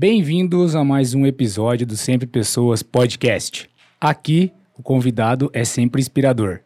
Bem-vindos a mais um episódio do Sempre Pessoas Podcast. Aqui, o convidado é sempre inspirador.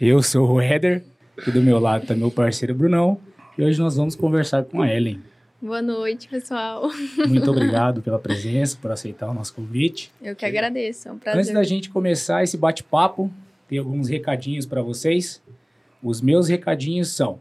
Eu sou o Éder, e do meu lado está meu parceiro Brunão, e hoje nós vamos conversar com a Ellen. Boa noite, pessoal. Muito obrigado pela presença, por aceitar o nosso convite. Eu que agradeço, é um prazer. Antes da gente começar esse bate-papo, tem alguns recadinhos para vocês. Os meus recadinhos são: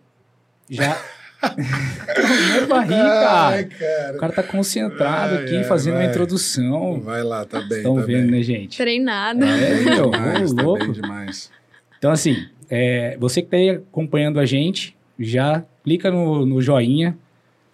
já não é pra rir, cara. Ai, cara. O cara tá concentrado ai, aqui, ai, fazendo vai. uma introdução. Vai lá, tá bem. Estão tá vendo, bem. né, gente? Treinado. É, meu, demais, tá louco. Bem demais. Então, assim, é, você que tá aí acompanhando a gente, já clica no, no joinha,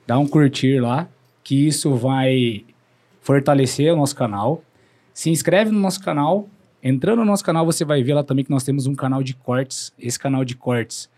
dá um curtir lá, que isso vai fortalecer o nosso canal. Se inscreve no nosso canal. Entrando no nosso canal, você vai ver lá também que nós temos um canal de cortes. Esse canal de cortes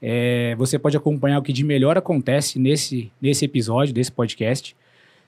é, você pode acompanhar o que de melhor acontece nesse, nesse episódio, desse podcast.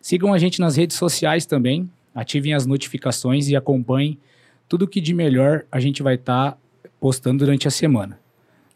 Sigam a gente nas redes sociais também, ativem as notificações e acompanhem tudo o que de melhor a gente vai estar tá postando durante a semana.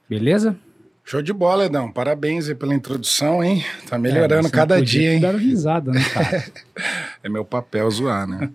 Beleza? Show de bola, Edão. Parabéns aí pela introdução, hein? Tá melhorando é, cada dia, hein? Dar risada, né, cara? é meu papel zoar, né?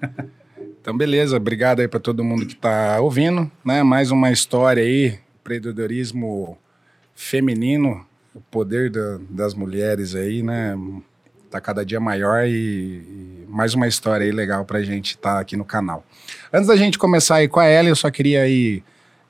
então, beleza. Obrigado aí para todo mundo que tá ouvindo, né? Mais uma história aí, empreendedorismo feminino, o poder da, das mulheres aí, né? Tá cada dia maior e, e mais uma história aí legal pra gente estar tá aqui no canal. Antes da gente começar aí com a Ellen, eu só queria aí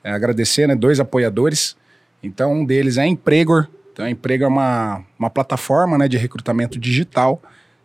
é, agradecer, né? Dois apoiadores. Então, um deles é a Empregor. Então, a Empregor é uma, uma plataforma né, de recrutamento digital.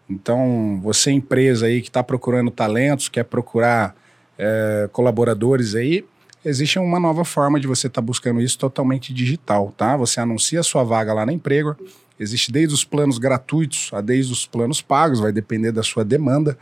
Então, você empresa aí que está procurando talentos, quer procurar é, colaboradores aí, existe uma nova forma de você estar tá buscando isso totalmente digital, tá? Você anuncia a sua vaga lá na emprego, existe desde os planos gratuitos a desde os planos pagos, vai depender da sua demanda.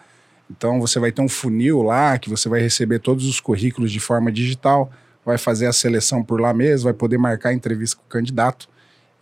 Então você vai ter um funil lá que você vai receber todos os currículos de forma digital, vai fazer a seleção por lá mesmo, vai poder marcar entrevista com o candidato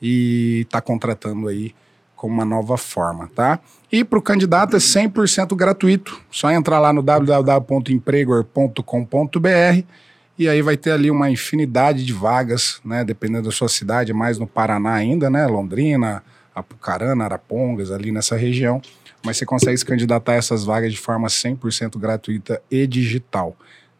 e tá contratando aí com uma nova forma, tá? E para o candidato é 100% gratuito. Só entrar lá no www.empregor.com.br e aí vai ter ali uma infinidade de vagas, né? Dependendo da sua cidade, mais no Paraná ainda, né? Londrina, Apucarana, Arapongas, ali nessa região. Mas você consegue se candidatar a essas vagas de forma 100% gratuita e digital.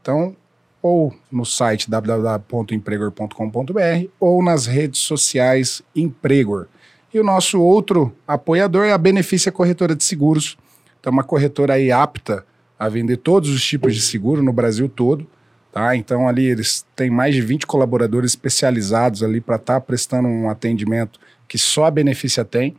Então, ou no site www.empregor.com.br ou nas redes sociais Empregor. E o nosso outro apoiador é a Benefícia Corretora de Seguros. Então, uma corretora aí apta a vender todos os tipos de seguro no Brasil todo. Tá? Então ali eles têm mais de 20 colaboradores especializados ali para estar tá prestando um atendimento que só a Benefícia tem.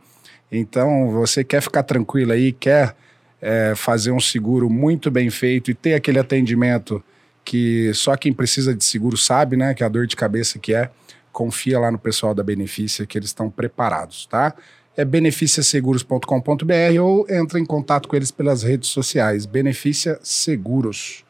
Então você quer ficar tranquilo aí, quer é, fazer um seguro muito bem feito e ter aquele atendimento que só quem precisa de seguro sabe, né? Que é a dor de cabeça que é. Confia lá no pessoal da Benefícia que eles estão preparados, tá? É beneficiaseguros.com.br ou entra em contato com eles pelas redes sociais. Benefícia Seguros.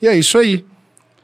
E é isso aí.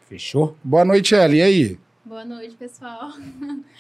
Fechou? Boa noite, Eli. E aí? Boa noite, pessoal.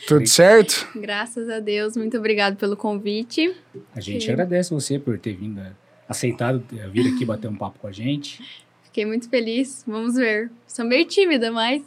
Tudo certo? Graças a Deus. Muito obrigado pelo convite. A gente agradece você por ter vindo, aceitado vir aqui bater um papo com a gente. Fiquei muito feliz. Vamos ver. Sou meio tímida, mas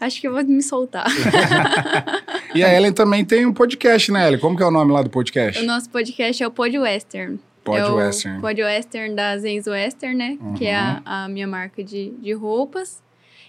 acho que eu vou me soltar. e a Ellen também tem um podcast, né, Ellen? Como que é o nome lá do podcast? O nosso podcast é o Pod Western. Pod é Western. Pod Western da Zenzo Western, né? Uhum. Que é a, uhum. a minha marca de, de roupas.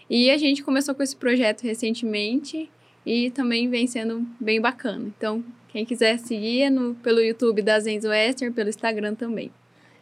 E a gente começou com esse projeto recentemente e também vem sendo bem bacana. Então, quem quiser seguir é no, pelo YouTube da Zenzo Western, pelo Instagram também.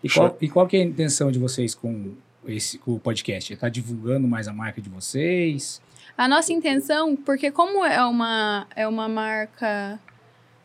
E qual, e qual que é a intenção de vocês com esse com o podcast? Está divulgando mais a marca de vocês? A nossa intenção, porque como é uma, é uma marca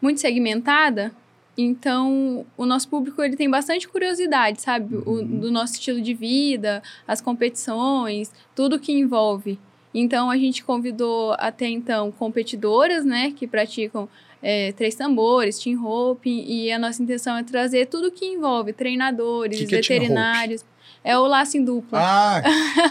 muito segmentada, então, o nosso público ele tem bastante curiosidade, sabe? O, uhum. do nosso estilo de vida, as competições, tudo que envolve. Então, a gente convidou até então competidoras, né, que praticam é, três tambores, team rope, e a nossa intenção é trazer tudo que envolve treinadores, que que é veterinários. É, é o laço em dupla. Ah!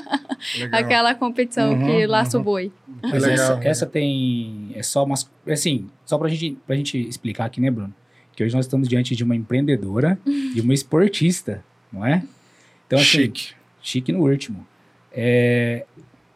Aquela competição uhum, que laça uhum. o boi. Mas essa, essa, tem. É só umas. Assim, só pra gente, pra gente explicar aqui, né, Bruno? Que hoje nós estamos diante de uma empreendedora e uma esportista, não é? Então, assim, chique. Chique no último. É,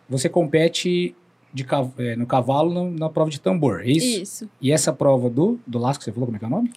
você compete de, é, no cavalo no, na prova de tambor, é isso? Isso. E essa prova do, do laço que você falou, como é que é o nome?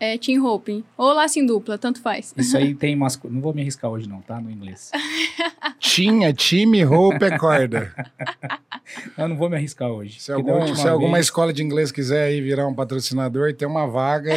É team roping. Ou laço em dupla, tanto faz. Isso aí tem masculino. Não vou me arriscar hoje, não, tá? No inglês. Tinha time, roupa é corda. Eu não vou me arriscar hoje. Se, algum- se alguma vez- escola de inglês quiser aí virar um patrocinador, tem uma vaga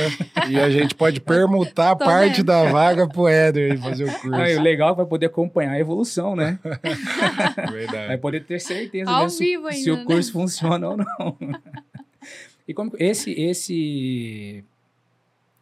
e a gente pode permutar parte vendo. da vaga pro Éder e fazer o curso. Ah, e o legal é que vai poder acompanhar a evolução, né? Vai Verdade. poder ter certeza Ao mesmo se- vivo se, ainda, o né? curso funciona ou não. e como esse esse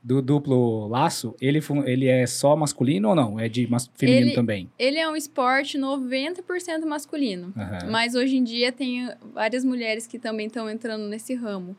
do duplo laço, ele ele é só masculino ou não? É de feminino Ele- também? Ele é um esporte 90% masculino. Aham. Mas hoje em dia tem várias mulheres que também estão entrando nesse ramo.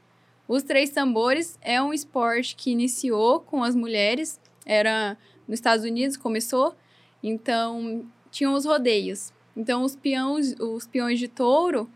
Os três tambores é um esporte que iniciou com as mulheres, era nos Estados Unidos começou, então tinham os rodeios. Então os peões, os peões de touro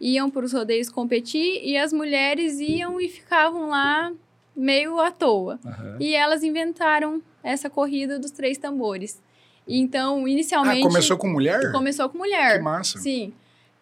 iam para os rodeios competir e as mulheres iam e ficavam lá meio à toa. Aham. E elas inventaram essa corrida dos três tambores. Então, Ah, inicialmente começou com mulher? começou com mulher. Que massa. Sim.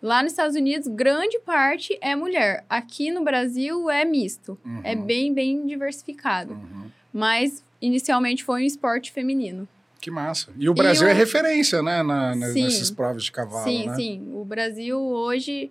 Lá nos Estados Unidos, grande parte é mulher. Aqui no Brasil é misto. Uhum, É bem, bem diversificado. uhum. Mas inicialmente foi um esporte feminino. Que massa. E o Brasil o- é referência, né? Na, Sim. nessas provas de cavalo, sim, né? sim. O Brasil hoje,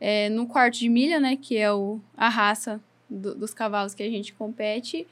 é, no quarto de milha, né, que é o, a raça do- dos cavalos que a gente compete,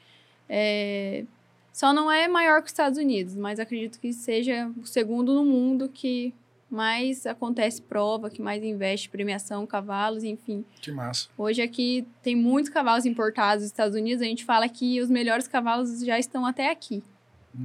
é, só não é maior que os Estados Unidos, mas acredito que seja o segundo no mundo que mais acontece prova, que mais investe premiação, cavalos, enfim. Que massa. Hoje aqui tem muitos cavalos importados dos Estados Unidos, a gente fala que os melhores cavalos já estão até aqui,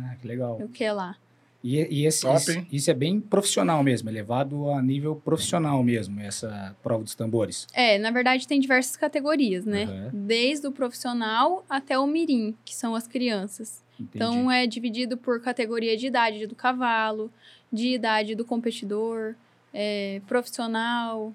Ah, que legal. o que é lá. E, e esse, Top, isso, isso é bem profissional mesmo, é levado a nível profissional mesmo, essa prova dos tambores. É, na verdade tem diversas categorias, né? Aham. Desde o profissional até o mirim, que são as crianças. Entendi. Então é dividido por categoria de idade do cavalo, de idade do competidor, é, profissional,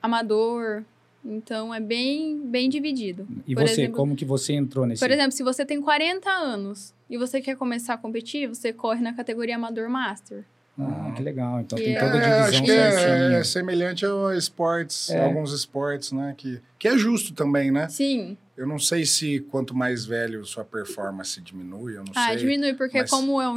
amador. Então é bem, bem dividido. e por você, exemplo- como que você entrou nesse? Por exemplo, se você tem 40 anos e você quer começar a competir, você corre na categoria amador master. Ah, que legal. Então Que tem é- toda a É, acho divisão que é, é semelhante a esportes, É. alguns esportes, né? Que, que é justo também, né? Sim. Eu não sei se quanto mais velho sua performance diminui, eu não Ah, sei. diminui, porque mas- como é um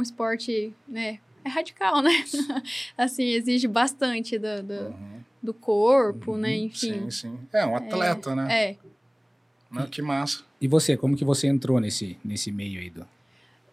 esporte, né? É radical, né? assim, exige bastante do, do, Uhum. Do corpo, né? Sim, Enfim. sim. É um atleta, né? É. Não, que massa. E você, como que você entrou nesse, nesse meio aí do...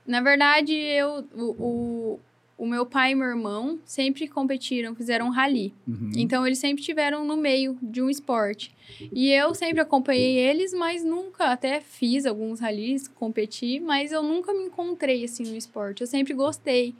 Na verdade, eu, o, o, o meu pai e meu irmão sempre competiram, fizeram rally. Uhum. Então, eles sempre tiveram no meio de um esporte. E eu sempre acompanhei eles, mas nunca, até fiz alguns rallies, competi, mas eu nunca me encontrei, assim, no esporte. Eu sempre gostei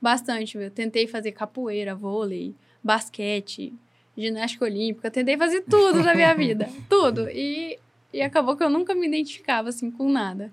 bastante. Eu tentei fazer capoeira, vôlei, basquete, ginástica olímpica, tentei fazer tudo na minha vida. Tudo. E, e acabou que eu nunca me identificava, assim, com nada.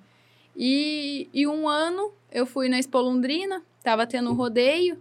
E, e um ano eu fui na Expo Londrina, tava tendo um rodeio,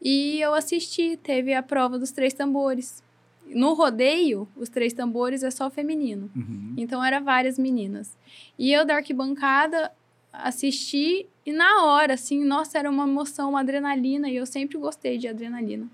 e eu assisti, teve a prova dos três tambores. No rodeio, os três tambores é só feminino. Uhum. Então, era várias meninas. E eu, da arquibancada, assisti e na hora, assim, nossa, era uma emoção, uma adrenalina. E eu sempre gostei de adrenalina.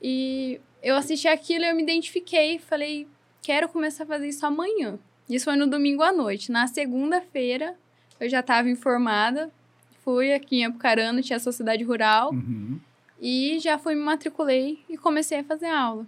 E eu assisti aquilo e eu me identifiquei. Falei, quero começar a fazer isso amanhã. Isso foi no domingo à noite. Na segunda-feira, eu já estava informada. Fui aqui em Apucarana, tinha a sociedade rural. Uhum. E já fui, me matriculei e comecei a fazer aula.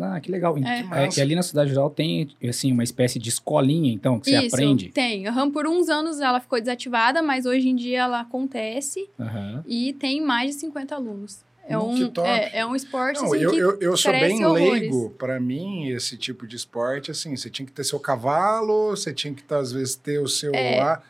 Ah, que legal. É. É. massa. e ali na Cidade Rural tem, assim, uma espécie de escolinha, então, que você Isso, aprende. tem. Aham, por uns anos ela ficou desativada, mas hoje em dia ela acontece Aham. e tem mais de 50 alunos. É, um, top. é, é um esporte Não, assim, eu, eu, eu sou bem horrores. leigo. Pra mim, esse tipo de esporte, assim, você tinha que ter seu cavalo, você tinha que, às vezes, ter o seu É. lá.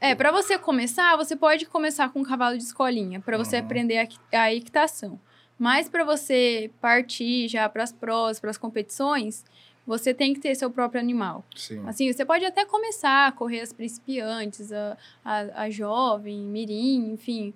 É, para você começar, você pode começar com um cavalo de escolinha, para você Uhum. aprender a, a equitação. Mas para você partir já para as provas, para as competições, você tem que ter seu próprio animal. Sim. Assim, você pode até começar a correr as principiantes, a, a, a jovem, mirim, enfim,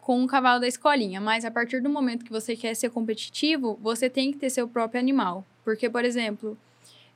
com um cavalo da escolinha. Mas a partir do momento que você quer ser competitivo, você tem que ter seu próprio animal. Porque, por exemplo,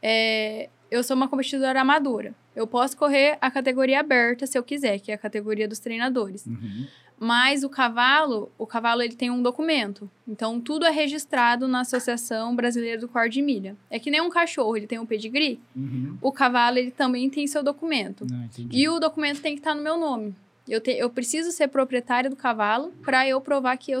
é, eu sou uma competidora amadora. Eu posso correr a categoria aberta se eu quiser, que é a categoria dos treinadores. Uhum. Mas o cavalo, o cavalo ele tem um documento. Então tudo é registrado na Associação Brasileira do Quarto de Milha. É que nem um cachorro, ele tem um pedigree. Uhum. O cavalo ele também tem seu documento. Não, entendi. E o documento tem que estar no meu nome. Eu, te, eu preciso ser proprietária do cavalo para eu provar que eu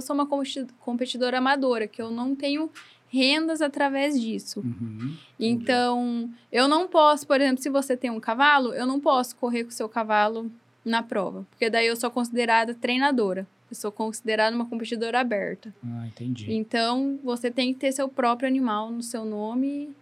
sou uma competi- competidora amadora, que eu não tenho rendas através disso. Uhum. Então, eu não posso, por exemplo, se você tem um cavalo, eu não posso correr com o seu cavalo na prova, porque daí eu sou considerada treinadora. Eu sou considerada uma competidora aberta. Ah, entendi. Então, você tem que ter seu próprio animal no seu nome.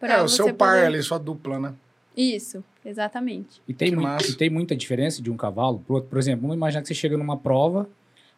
É, o seu par poder- ali, sua dupla, né? Isso, exatamente. E tem, Que mui- massa. e tem muita diferença de um cavalo? Por, por exemplo, vamos imaginar que você chega numa prova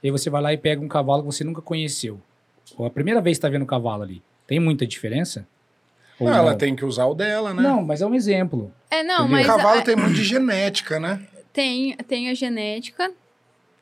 e aí você vai lá e pega um cavalo que você nunca conheceu. Ou a primeira vez que está vendo o cavalo ali. Tem muita diferença? Ou Não, ela tem que usar o dela, né? Não, mas é um exemplo. É, não, Entendeu? mas o cavalo a- tem muito de genética, né? tem, tem a genética,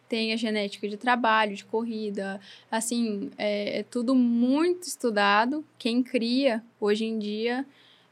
tem a genética de trabalho, de corrida. Assim, é, é tudo muito estudado. Quem cria, hoje em dia,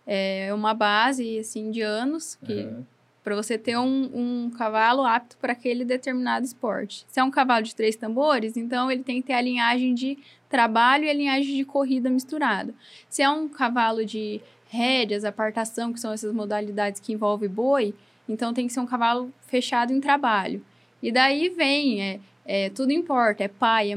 é uma base, assim, de anos que Aham. para você ter um, um cavalo apto para aquele determinado esporte. Se é um cavalo de três tambores, então ele tem que ter a linhagem de trabalho e a linhagem de corrida misturada. Se é um cavalo de rédeas, apartação, que são essas modalidades que envolvem boi, então tem que ser um cavalo fechado em trabalho. E daí vem, é, é, tudo importa, é pai, é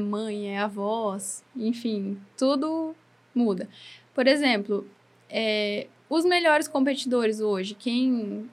mãe, é avós, enfim, tudo muda. Por exemplo, é, os melhores competidores hoje, quem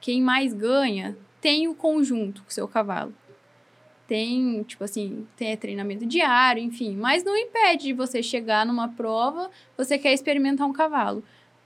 quem mais ganha tem o conjunto com o seu cavalo. Tem, tipo assim, tem treinamento diário, enfim. Mas não impede de você chegar numa prova, você quer experimentar um cavalo.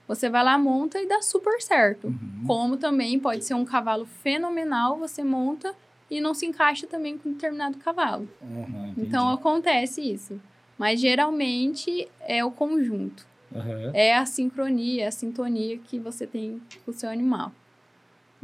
Você vai lá, monta e dá super certo. Uhum. Como também pode ser um cavalo fenomenal, você monta e não se encaixa também com um determinado cavalo. Entendi. Então acontece isso. Mas geralmente é o conjunto. Aham. É a sincronia, a sintonia que você tem com o seu animal.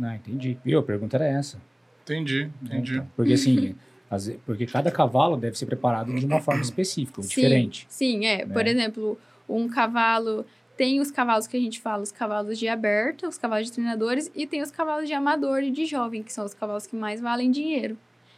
Ah, entendi. Viu? A pergunta era essa. Entendi, entendi. Então, porque assim, ve- porque cada cavalo deve ser preparado de uma forma específica, Sim, diferente. Sim, é. Por né? exemplo, um cavalo. Tem os cavalos que a gente fala, os cavalos de aberta, os cavalos de treinadores, e tem os cavalos de amador e de jovem, que são os cavalos que mais valem dinheiro.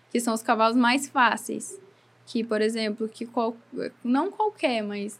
Que são os cavalos mais fáceis. Que, por exemplo, que qual, não qualquer, mas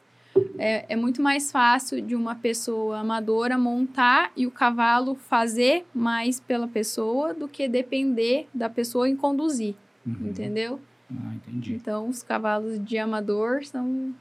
é, é muito mais fácil de uma pessoa amadora montar e o cavalo fazer mais pela pessoa do que depender da pessoa em conduzir, Uhum. entendeu? Ah, entendi. Então, os cavalos de amador são.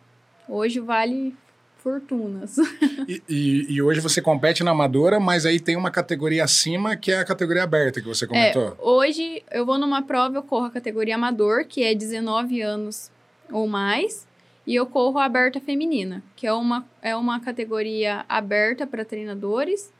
Hoje vale fortunas. E, e- e hoje você compete na amadora, mas aí tem uma categoria acima que é a categoria aberta que você É, comentou. hoje eu vou numa prova, eu corro a categoria amador, que é 19 anos ou mais, e eu corro a aberta feminina, que é uma, é uma categoria aberta para treinadores,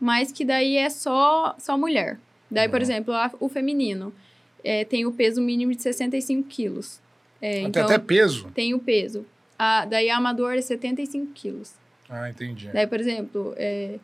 mas que daí é só, só mulher. Daí, por Uhum. exemplo, a- o feminino é, tem o peso mínimo de 65 quilos. É, Tem então, até peso. tem o peso. A, daí a amador é 75 quilos. Ah, entendi. Daí, por exemplo, é,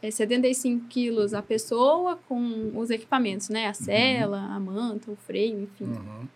é 75 quilos a pessoa com os equipamentos, né? A cela, a manta, o freio, enfim. Uhum.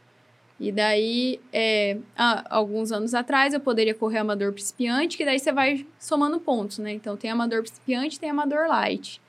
E daí, é, há alguns anos atrás, eu poderia correr amador principiante, que daí você vai somando pontos, né? Então, tem amador principiante tem amador light.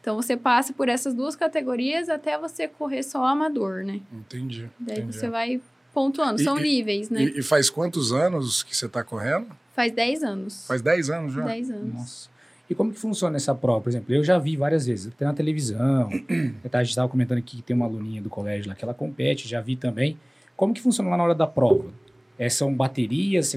Então, você passa por essas duas categorias até você correr só amador, né? Entendi. Daí entendi. você vai pontuando. E- São e- níveis, né? E, e faz quantos anos que você está correndo? Faz 10 anos. Faz 10 anos já? 10 anos. Nossa. E como que funciona essa prova? Por exemplo, eu já vi várias vezes, até na televisão. A gente estava comentando aqui que tem uma aluninha do colégio lá que ela compete, já vi também. Como que funciona lá na hora da prova? É, são baterias, você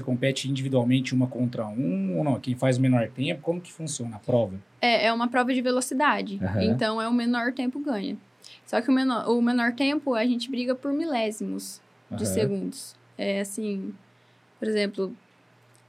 compete individualmente uma contra um ou não? Quem faz o menor tempo? Como que funciona a prova? É, é uma prova de velocidade. Aham. Então, é o menor tempo ganha. Só que o menor, o menor tempo, a gente briga por milésimos de Aham. segundos. É assim, por exemplo,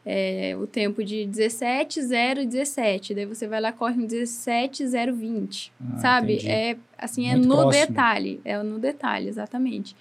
é, o tempo de 17, 0 17. Daí você vai lá corre um 17, 0, 20. Ah, sabe? entendi. É assim, é Muito no próximo. detalhe. É no detalhe, exatamente.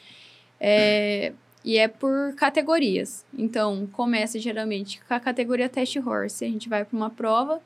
É, e é por categorias. Então, começa geralmente com a categoria test horse. A gente vai para uma prova.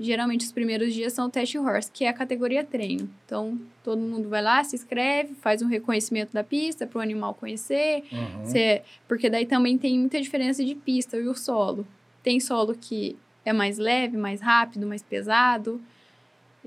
Geralmente, os primeiros dias são o test horse, que é a categoria treino. Então, todo mundo vai lá, se inscreve, faz um reconhecimento da pista para o animal conhecer. Uhum. Cê- porque daí também tem muita diferença de pista e o solo. Tem solo que é mais leve, mais rápido, mais pesado.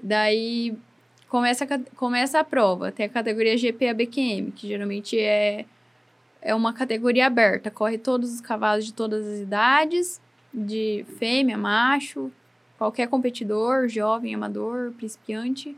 Daí começa a, começa a prova. Tem a categoria GP ABQM, que geralmente é, é uma categoria aberta. Corre todos os cavalos de todas as idades, de fêmea, macho, qualquer competidor, jovem, amador, principiante.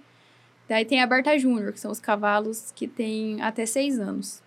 Daí tem a Aberta Júnior, que são os cavalos que têm até seis anos.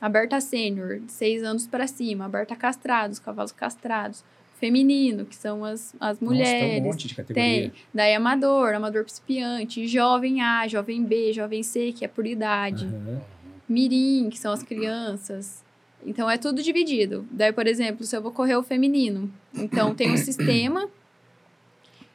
Aberta Sênior, de seis anos para cima. Aberta Castrados, cavalos castrados. Feminino, que são as, as mulheres. Nossa, tem um monte de categoria. Tem. Daí amador, amador principiante. Jovem A, jovem B, jovem C, que é por idade. Uhum. Mirim, que são as crianças. Então é tudo dividido. Daí, por exemplo, se eu vou correr o feminino, então tem um sistema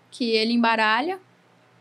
que ele embaralha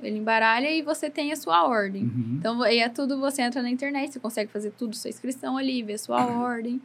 ele embaralha e você tem a sua ordem. Uhum. Então, aí é tudo, você entra na internet, você consegue fazer tudo, sua inscrição ali, ver sua ordem.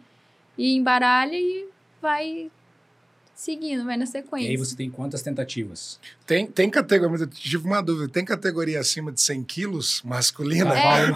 E embaralha e vai seguindo, vai na sequência. E aí você tem quantas tentativas? Tem, tem categoria, eu tive uma dúvida, tem categoria acima de 100 quilos masculina? É,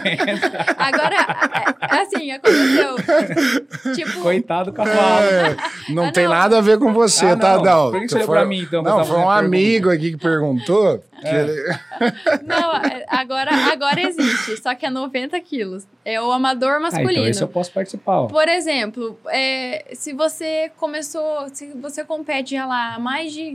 tem, agora, é, é assim, aconteceu. tipo, Coitado do cavalo. É, não ah, tem não. nada a ver com você, ah, tá, Dal? Por que você foi, pra mim, então? Não, foi um amigo aqui que perguntou. É. Ele... Não, é, agora, agora existe, só que é 90 quilos. É o amador masculino. Ah, então esse eu posso participar. Ó. Por exemplo, é, se você começou, se você compete já lá há mais de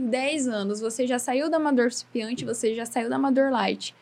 10 anos, você já saiu do amador principiante, você já saiu do amador light.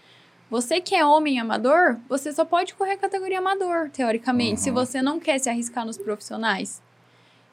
Você que é homem amador, você só pode correr a categoria amador, teoricamente, uhum. se você não quer se arriscar nos profissionais.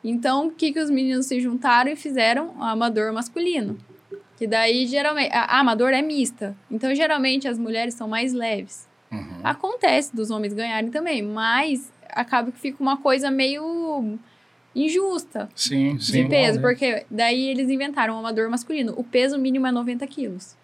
Então, o que, que os meninos se juntaram e fizeram? O amador masculino. Que daí, geralmente, a, a amador é mista. Então, geralmente, as mulheres são mais leves. Uhum. Acontece dos homens ganharem também, mas acaba que fica uma coisa meio injusta sim, de sim, peso, porque daí eles inventaram um amador masculino. O peso mínimo é 90 quilos.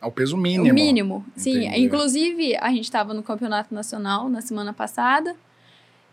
É o peso mínimo. O mínimo, sim. Entendi. Inclusive, a gente estava no campeonato nacional na semana passada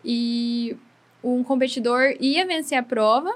e um competidor ia vencer a prova.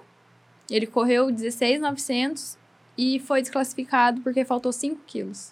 Ele correu 16,900 e foi desclassificado porque faltou 5 quilos.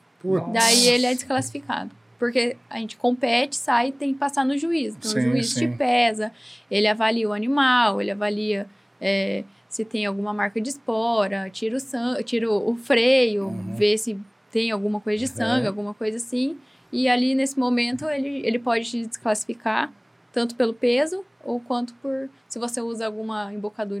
Daí ele é desclassificado. Porque a gente compete, sai e tem que passar no juiz. Então sim, o juiz sim. te pesa, ele avalia o animal, ele avalia é, se tem alguma marca de espora, tira o, sangue, tira o freio, uhum. vê se tem alguma coisa de sangue, uhum. alguma coisa assim. E ali, nesse momento, ele, ele pode te desclassificar, tanto pelo peso ou quanto por se você usa alguma embocadura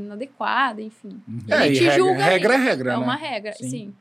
inadequada, enfim. Uhum. É, te regra, julga regra é regra, É né? uma regra, sim. sim.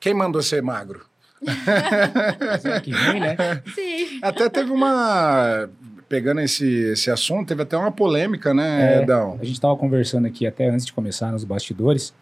Quem mandou ser magro? que ruim, né? Sim. Até teve uma. Pegando esse, esse assunto, teve até uma polêmica, né, é, Edão? A gente estava conversando aqui até antes de começar nos bastidores.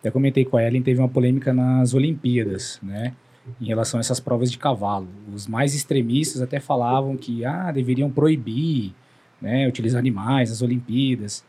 Até comentei com a Ellen, teve uma polêmica nas Olimpíadas, né? Em relação a essas provas de cavalo. Os mais extremistas até falavam que ah, deveriam proibir né, utilizar animais nas Olimpíadas.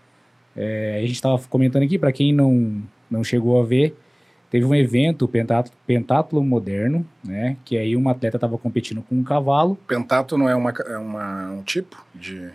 É, a gente estava comentando aqui, para quem não, não chegou a ver, Teve um evento, o pentatlo moderno, né? Que aí uma atleta estava competindo com um cavalo. Pentatlo não é, uma, é uma, um tipo de...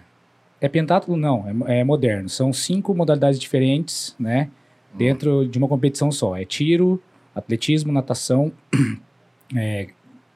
É pentatlo não, é, é moderno. São cinco modalidades diferentes, né? Hum. Dentro de uma competição só. É tiro, atletismo, natação, é,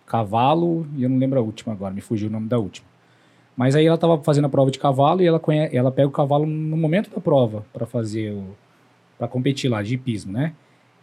cavalo e eu não lembro a última agora, me fugiu o nome da última. Mas aí ela estava fazendo a prova de cavalo e ela, conhece, ela pega o cavalo no momento da prova para fazer o para competir lá de hipismo, né?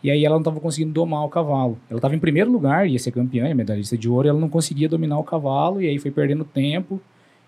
E aí ela não estava conseguindo domar o cavalo. Ela estava em primeiro lugar, ia ser campeã, medalhista de ouro, e ela não conseguia dominar o cavalo, e aí foi perdendo tempo.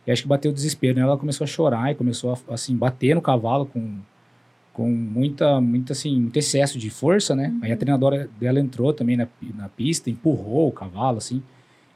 E acho que bateu o desespero nela, ela começou a chorar e começou a, assim, bater no cavalo com, com muita, muita, assim, muito excesso de força, né? Uhum. Aí a treinadora dela entrou também na, na pista, empurrou o cavalo, assim,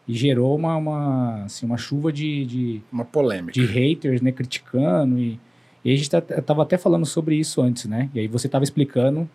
e gerou uma, uma, assim, uma chuva de, de... Uma polêmica. De haters, né? Criticando e... E a gente tá, tava até falando sobre isso antes, né? E aí você tava explicando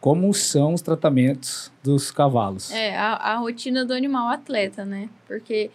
como são os tratamentos dos cavalos. É, a, a rotina do animal atleta, né? Porque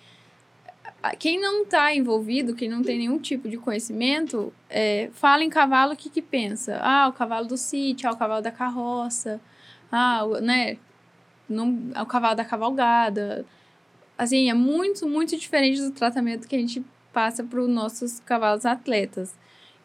quem não está envolvido, quem não tem nenhum tipo de conhecimento, é, fala em cavalo, o que que pensa? Ah, o cavalo do sítio, ah, o cavalo da carroça, ah, o, né? Não, é o cavalo da cavalgada. Assim, é muito, muito diferente do tratamento que a gente passa para os nossos cavalos atletas.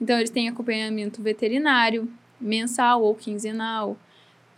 Então, eles têm acompanhamento veterinário, mensal ou quinzenal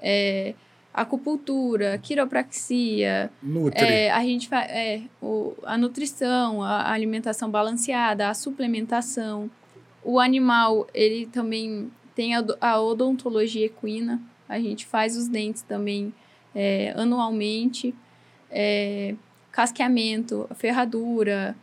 é, acupuntura, quiropraxia. Nutri. É, a gente faz é, o, a nutrição, a alimentação balanceada, a suplementação. O animal, ele também tem a, a odontologia equina. A gente faz os dentes também é, anualmente. É, casqueamento, ferradura,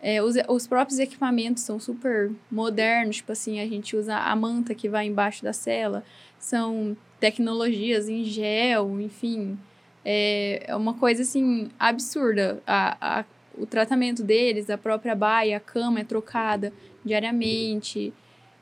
é, os, os próprios equipamentos são super modernos, tipo assim, a gente usa a manta que vai embaixo da cela, são tecnologias em gel, enfim, é, é uma coisa assim absurda. A, a, o tratamento deles, a própria baia, a cama é trocada diariamente,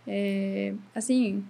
é, assim,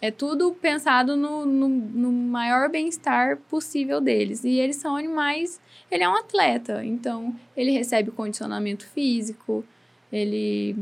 é tudo pensado no, no, no maior bem-estar possível deles. E eles são animais. Ele é um atleta, então ele recebe condicionamento físico, ele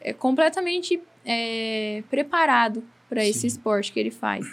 é completamente é, preparado para esse esporte que ele faz.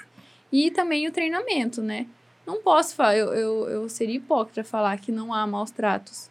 E também o treinamento, né? Não posso falar, eu, eu, eu seria hipócrita falar que não há maus tratos.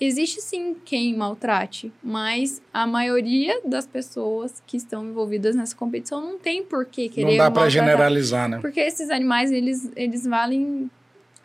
Existe sim quem maltrate, mas a maioria das pessoas que estão envolvidas nessa competição não tem por que querer Não dá para generalizar, né? Porque esses animais, eles, eles valem,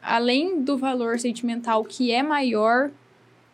além do valor sentimental, que é maior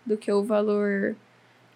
do que o valor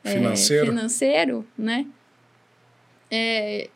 financeiro, é, financeiro né? É,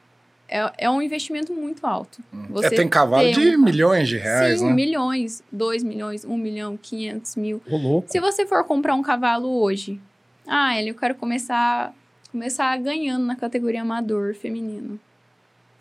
é, é um investimento muito alto. Hum. Você é, tem cavalo de um... milhões de reais, Sim, né? milhões, 2 milhões, 1 um milhão, 500 mil. Louco. Se você for comprar um cavalo hoje, ah, ele eu quero começar, começar ganhando na categoria amador feminino.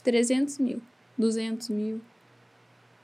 300 mil, 200 mil,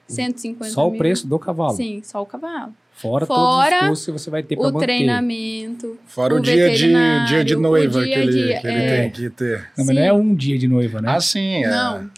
150 Só mil. o preço do cavalo. Sim, só o cavalo. Fora, Fora todos os custos que você vai ter para O manter. treinamento. Fora o, o dia de, dia de o noiva dia que ele, de- que ele é. tem que ter. Não, mas não é um dia de noiva, né? Ah, sim. É, Não,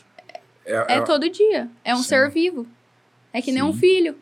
é, é todo dia. É um Sim. ser vivo. É que nem um Sim. filho.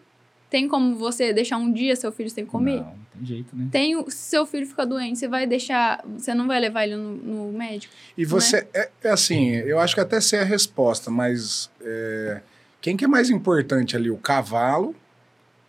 Tem como você deixar um dia seu filho sem comer? Não, não tem jeito, né? Tem o, se seu filho fica doente, você vai deixar. Você não vai levar ele no, no médico? E você, é, é assim, eu acho que até sei a resposta, mas é, quem que é mais importante ali, o cavalo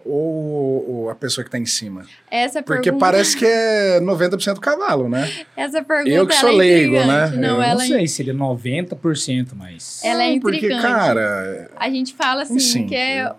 ou, ou a pessoa que está em cima? Essa Porque pergunta. parece que é 90% cavalo, né? Essa pergunta Eu que sou é leigo, intrigante. né? Não, eu ela não sei se ele é 90%, mas... Ela é Não, Porque, intrigante. cara, A gente fala assim Sim, que é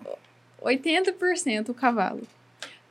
80% o cavalo.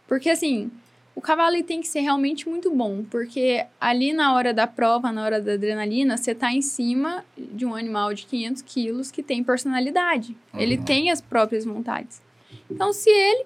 Porque assim, o cavalo ele tem que ser realmente muito bom, porque ali na hora da prova, na hora da adrenalina, você tá em cima de um animal de 500 quilos que tem personalidade. Ele Uhum. tem as próprias vontades. Então, se ele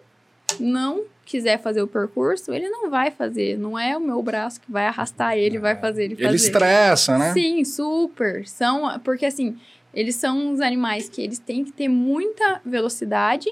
não quiser fazer o percurso, ele não vai fazer. Não é o meu braço que vai arrastar ele, vai fazer ele fazer. ele estressa, né? Sim, super. São, porque assim, eles são uns animais que eles têm que ter muita velocidade,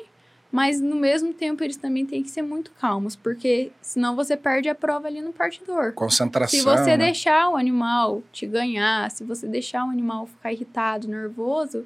mas no mesmo tempo eles também têm que ser muito calmos, porque senão você perde a prova ali no partidor. Concentração. Se você né? deixar o animal te ganhar, se você deixar o animal ficar irritado, nervoso,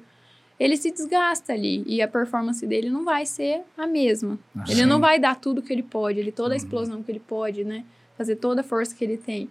ele se desgasta ali e a performance dele não vai ser a mesma. Ah, Ele sim. não vai dar tudo que ele pode, ele toda a Uhum. explosão que ele pode, né? Fazer toda a força que ele tem.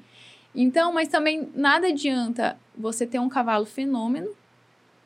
Então, mas também nada adianta você ter um cavalo fenômeno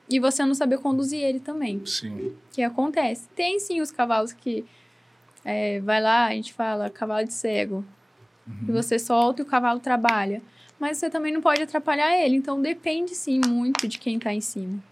e você não saber conduzir ele também, Sim. que acontece. Tem sim os cavalos que é, vai lá, a gente fala cavalo de cego, Uhum. você solta e o cavalo trabalha. Mas você também não pode atrapalhar ele, então depende sim muito de quem tá em cima.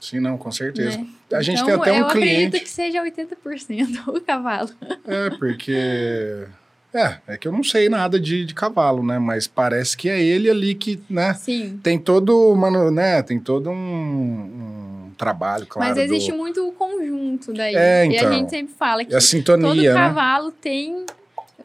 Sim, não, com certeza. Né? A gente então, tem até um eu acredito cliente. que seja 80% o cavalo. É, porque. É, é que eu não sei nada de, de cavalo, né? Mas parece que é ele ali que, né? Sim. Tem todo, mano, né? Tem todo um, um trabalho, claro. Mas existe do- muito o conjunto daí. É, E a então. gente sempre fala que a todo sintonia, né? cavalo tem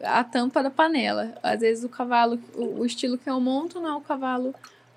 a tampa da panela. Às vezes o cavalo, o, o estilo que eu monto não é o cavalo,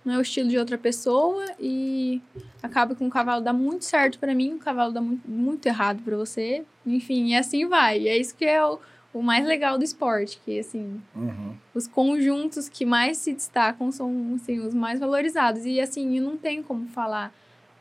não é o estilo de outra pessoa e acaba que um cavalo dá muito certo pra mim, um cavalo dá muito, muito errado pra você. Enfim, e assim vai. E é isso que é o, o mais legal do esporte, que assim, Uhum. os conjuntos que mais se destacam são assim, os mais valorizados. E assim, não tem como falar.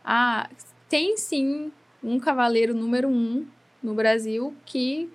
Ah, tem sim um cavaleiro número um no Brasil que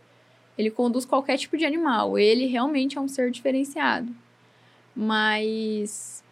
ele conduz qualquer tipo de animal. Ele realmente é um ser diferenciado. Mas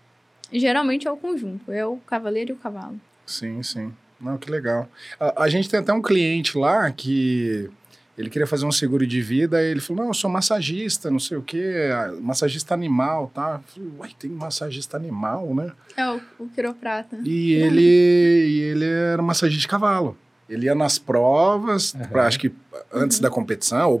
geralmente é o conjunto, é o cavaleiro e o cavalo. Sim, sim. Não, que legal. A, a gente tem até um cliente lá que ele queria fazer um seguro de vida, e ele falou: Não, eu sou massagista, não sei o quê, ah, massagista animal, tá? Eu falei, Uai, tem massagista animal, né? É o, o quiroprata. E ele, e ele era massagista de cavalo. Ele ia nas provas, Aham. pra- acho que antes da competição ou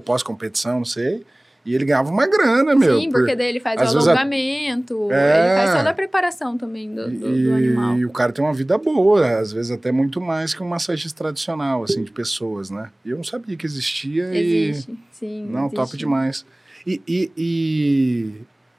pós-competição, não sei. E ele ganhava uma grana, meu. Sim, porque daí ele faz às o vezes a- alongamento, É. ele faz toda a preparação também do, do- do e, animal. e o cara tem uma vida boa, às vezes até muito mais que um massagista tradicional, assim, de pessoas, né? E eu não sabia que existia Existe, sim. e... Não, existe. top demais. E, e,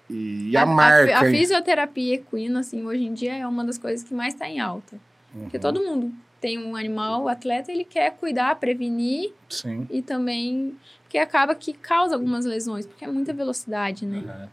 e, e a, A, marca, a, hein? fisioterapia equina, assim, hoje em dia é uma das coisas que mais está em alta. Porque Uhum, todo mundo tem um animal, o atleta, ele quer cuidar, prevenir Sim. e também... Porque acaba que causa algumas lesões, porque é muita velocidade, né? Aham.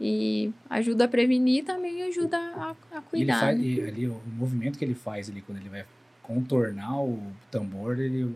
E ajuda a prevenir e também ajuda a, a ele cuidar, faz, né? e ali, o movimento que ele faz ali, quando ele vai contornar o tambor, ele,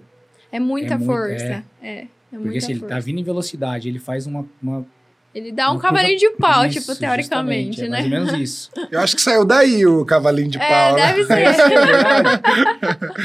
É muita É muito- força. É, é porque muita se ele força. tá vindo em velocidade, ele faz uma... uma Ele dá um cavalinho curva- de pau, Isso, tipo, teoricamente, é né? mais ou menos isso. Eu acho que saiu daí o cavalinho de É, pau, né? deve ser. É verdade.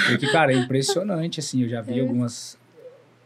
Porque, cara, é impressionante, assim, eu já vi É. algumas...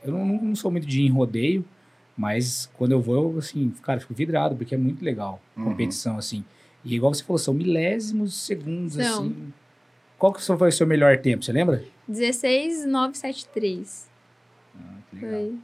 Eu não, não sou muito de ir em rodeio, mas quando eu vou, eu, assim, cara, fico vidrado, porque é muito legal a Uhum. competição, assim. E igual você falou, são milésimos de segundos, assim. Qual que foi o seu melhor tempo, você lembra? 16973 Ah, que legal. foi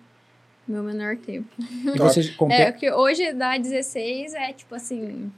meu menor tempo. E você compete... É, porque hoje dá 16 é tipo assim.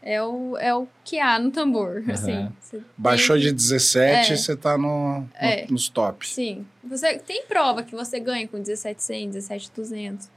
É o, é o que há no tambor, Aham. assim. Baixou tem de que- 17, É. você tá no, no- É. nos tops. Sim. Você tem prova que você ganha com 17,100, 17,200.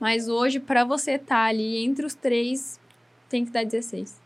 Mas hoje, pra você estar ali entre os três, tem que dar 16.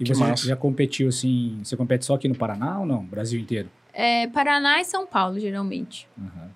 E Que você já, massa. já competiu, assim... Você compete só aqui no Paraná ou não? Brasil inteiro? É Paraná e São Paulo, geralmente. Aham.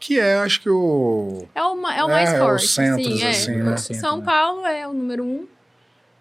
Que é, acho que o. É o, é o É, mais é forte. os centros, sim, é. assim, né? São né? Paulo é o número um.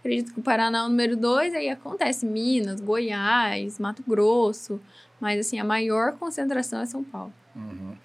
Acredito que o Paraná é o número dois. Aí acontece Minas, Goiás, Mato Grosso. Mas, assim, a maior concentração é São Paulo. Uhum.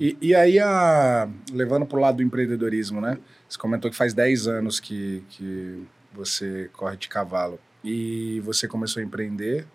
E, e aí, a, levando pro lado do empreendedorismo, né? Você comentou que faz 10 anos que, que você corre de cavalo. E você começou a empreender,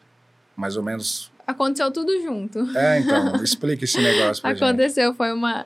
mais ou menos. Aconteceu tudo junto. É, então, explica esse negócio pra gente. Aconteceu, foi uma...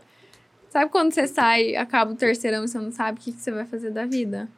Sabe quando você sai, acaba o terceirão e você não sabe o que, que você vai fazer da vida?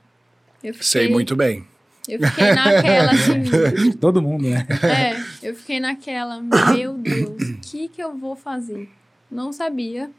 Eu fiquei, Sei muito bem. Eu fiquei naquela, assim... Todo mundo, né? É, eu fiquei naquela, meu Deus, o que que eu vou fazer? Não sabia.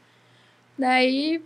Daí,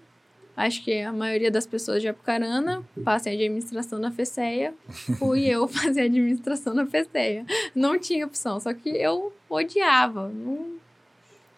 acho que a maioria das pessoas de Apucarana passam em administração na FECEA. Fui eu fazer administração na FECEA. Não tinha opção, só que eu odiava. Não,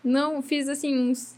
não fiz assim uns,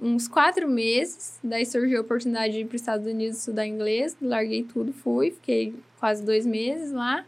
uns quatro meses. Daí surgiu a oportunidade de ir para os Estados Unidos estudar inglês. Larguei tudo, fui. Fiquei quase dois meses lá.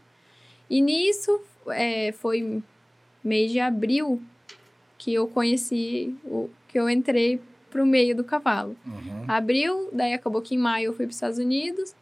E nisso, é, foi mês de abril que eu conheci, o, que eu entrei pro meio do cavalo. Uhum. Abril, daí acabou que em maio eu fui para os Estados Unidos.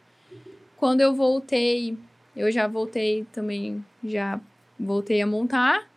Quando eu voltei, eu já voltei também, já voltei a montar.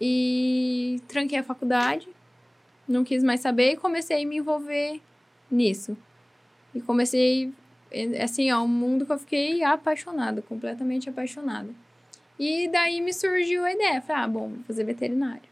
E tranquei a faculdade, não quis mais saber e comecei a me envolver nisso. E comecei, eh, assim, é um mundo que eu fiquei apaixonada, completamente apaixonada. E daí me surgiu a ideia, falei, ah, bom, vou fazer veterinário.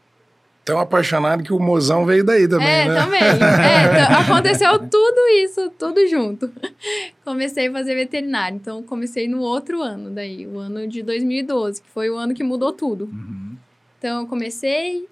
Tão apaixonado que o mozão veio daí também, é, né? também. É, então, aconteceu tudo isso, tudo junto. Comecei a fazer veterinário, então comecei no outro ano daí, o ano de 2012, que foi o ano que mudou tudo. Uhum. Então eu comecei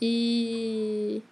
e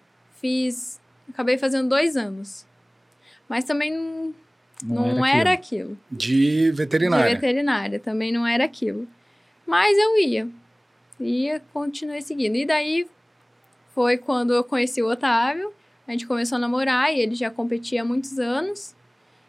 fiz, acabei fazendo dois anos. Mas também não, não, era, aquilo. De De veterinária. veterinária, também não era aquilo. Mas eu ia. Ia, continuei seguindo. E daí foi quando eu conheci o Otávio. A gente começou a namorar e ele já competia há muitos anos.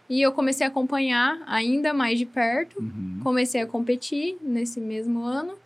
E eu comecei a acompanhar ainda mais de perto. Uhum. Comecei a competir nesse mesmo ano.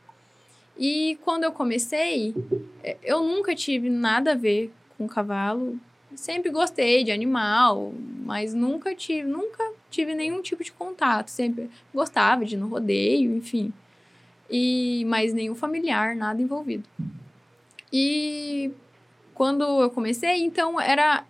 E quando eu comecei, eh, eu nunca tive nada a ver com cavalo. Sempre gostei de animal, mas nunca tive, nunca tive nenhum tipo de contato. Sempre gostava de ir no rodeio, enfim. E mas nenhum familiar, nada envolvido. E quando eu comecei, então era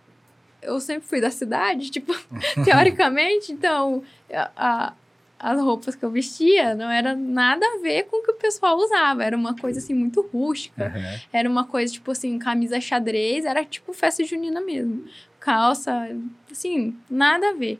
eu sempre fui da cidade, tipo, teoricamente, então a, a- as roupas que eu vestia não era nada a ver com o que o pessoal usava, era uma coisa assim muito rústica. Aham. Era uma coisa, tipo assim, camisa xadrez, era tipo festa junina mesmo. Calça, assim, nada a ver.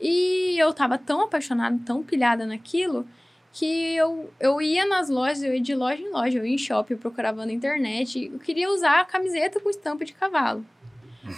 E eu tava tão apaixonada, tão pilhada naquilo, que eu, eu ia nas lojas, eu ia de loja em loja, eu ia em shopping, eu procurava na internet. Eu queria usar a camiseta com estampa de cavalo.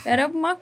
Era uma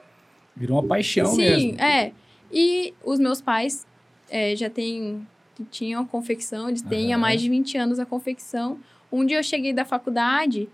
Virou uma paixão Sim, mesmo. é. E os meus pais é, já têm, tinham a confecção, eles têm há Aham. mais de 20 anos a confecção. Um dia eu cheguei da faculdade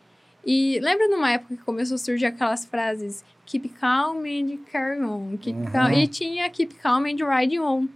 e lembra numa época que começou a surgir aquelas frases Keep calm and carry on. Keep Uhum. calm, e tinha Keep calm and ride on.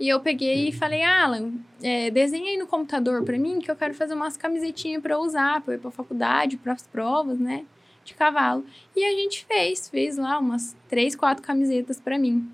E eu peguei e falei, Alan, é, desenha aí no computador pra mim que eu quero fazer umas camisetinhas eu usar, eu ir pra faculdade, pras provas, né? De cavalo. E a gente fez, fez lá umas três, quatro camisetas pra mim.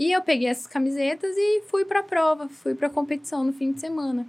E eu peguei essas camisetas e fui pra prova, fui pra competição no fim de semana.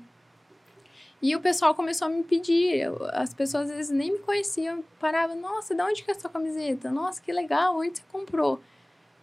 E o pessoal começou a me pedir, as pessoas às vezes nem me conheciam, paravam, nossa, de onde que é a sua camiseta? Nossa, que legal, onde você comprou?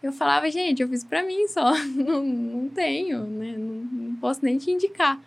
Eu falava, gente, eu fiz pra mim só, não, não tenho, né? Não, não posso nem te indicar.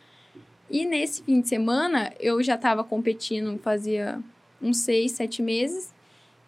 E nesse fim de semana, eu já estava competindo fazia uns seis, sete meses,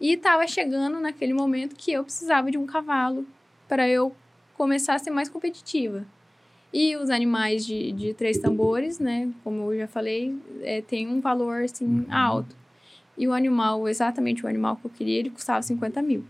e estava chegando naquele momento que eu precisava de um cavalo para eu começar a ser mais competitiva. E os animais de, de três tambores, né? Como eu já falei, é, tem um valor assim alto. E o animal, exatamente o animal que eu queria, ele custava 50 mil.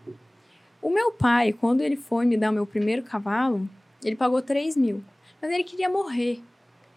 O meu pai, quando ele foi me dar o meu primeiro cavalo, ele pagou 3 mil. Mas ele queria morrer.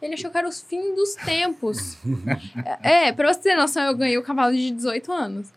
Ele achou que era os fins dos tempos. é, pra você ter noção, eu ganhei o cavalo de 18 anos.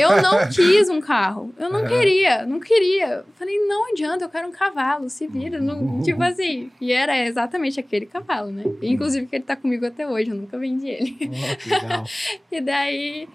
Eu não quis um carro. Eu não queria, não queria. Falei, não adianta, eu quero um cavalo, se vira. Não, tipo assim. E era exatamente aquele cavalo, né? Inclusive que ele tá comigo até hoje, eu nunca vendi ele. Que legal. E daí,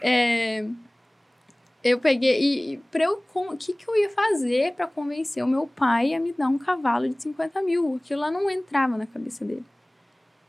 é, eu peguei. E, e pra eu. O que, que eu ia fazer pra convencer o meu pai a me dar um cavalo de 50 mil? Aquilo lá não entrava na cabeça dele.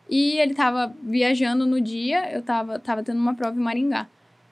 E ele tava viajando no dia, eu tava, tava tendo uma prova em Maringá.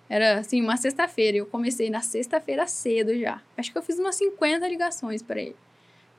Era assim, uma sexta-feira. Eu comecei na sexta-feira cedo já. Acho que eu fiz umas 50 ligações pra ele.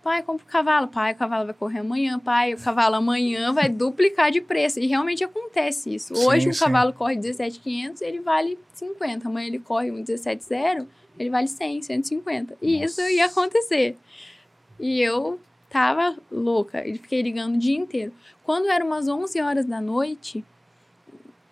Pai, compra o cavalo. Pai, o cavalo vai correr amanhã. Pai, o cavalo amanhã vai duplicar de preço. E realmente acontece isso. Hoje Sim, o sim. cavalo corre 17,500, ele vale 50. Amanhã ele corre um 17,0, ele vale 100, 150. E isso Nossa. ia acontecer. E eu tava louca. E fiquei ligando o dia inteiro. Quando eram umas 11 horas da noite,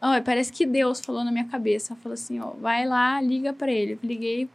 ó, parece que Deus falou na minha cabeça. Falou assim, ó, vai lá, liga pra ele. Eu liguei.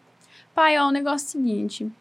Pai, ó, o negócio é o seguinte.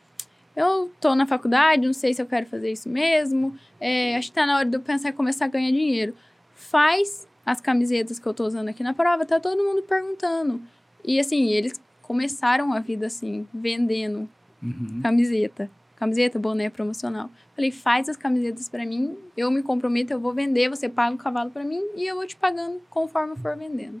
Eu tô na faculdade, não sei se eu quero fazer isso mesmo. É, acho que tá na hora de eu pensar em começar a ganhar dinheiro. Faz as camisetas que eu tô usando aqui na prova, tá todo mundo perguntando. E assim, eles começaram a vida assim, vendendo Uhum. camiseta. Camiseta, boné promocional. Falei, faz as camisetas pra mim, eu me comprometo, eu vou vender, você paga o cavalo pra mim e eu vou te pagando conforme eu for vendendo.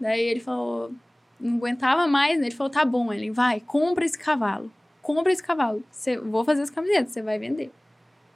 Daí ele falou, não aguentava mais, né? Ele falou, tá bom, Ellen, vai, compra esse cavalo. Compra esse cavalo. Cê, vou fazer as camisetas, você vai vender.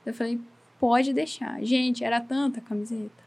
Eu falei, pode deixar. Gente, era tanta camiseta.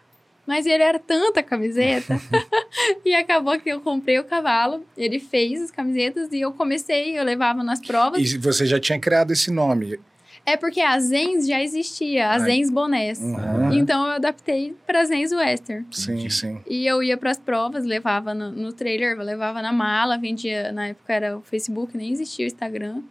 Mas ele era tanta camiseta. e acabou que eu comprei o cavalo, ele fez as camisetas e eu comecei, eu levava nas provas. E você já tinha criado esse nome. É porque a Zens já existia, a. Zens Bonés. Uhum. Então eu adaptei para Zens Western. Sim, sim. E eu ia para as provas, levava no, no trailer, levava na mala, vendia. Na época era o Facebook, nem existia o Instagram.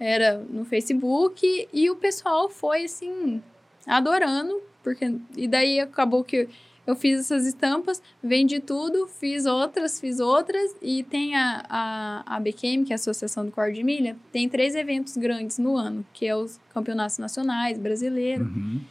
Era no Facebook. E o pessoal foi assim, adorando. Porque, e daí acabou que eu fiz essas estampas, vendi tudo, fiz outras, fiz outras. E tem a, a, a BQM, que é a Associação do Corte de Milha, tem três eventos grandes no ano, que é os campeonatos nacionais, brasileiro. Uhum.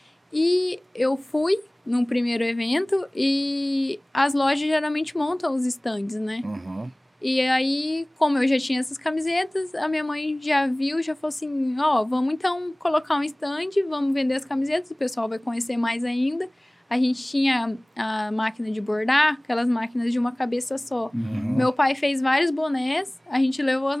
E eu fui num primeiro evento e as lojas geralmente montam os stands, né? Uhum. E aí, como eu já tinha essas camisetas, a minha mãe já viu, já falou assim: ó, vamos então colocar um stand, vamos vender as camisetas, o pessoal vai conhecer mais ainda. A gente tinha a máquina de bordar, aquelas máquinas de uma cabeça só. Uhum. Meu pai fez vários bonés, a gente levou as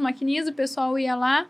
maquininhas, o pessoal ia lá,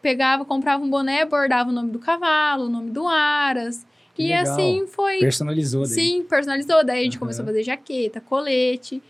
pegava, comprava um boné, bordava o nome do cavalo, o nome do Aras. Que e legal. assim foi. Personalizou daí. Sim, personalizou. Daí a gente Aham. começou a fazer jaqueta, colete.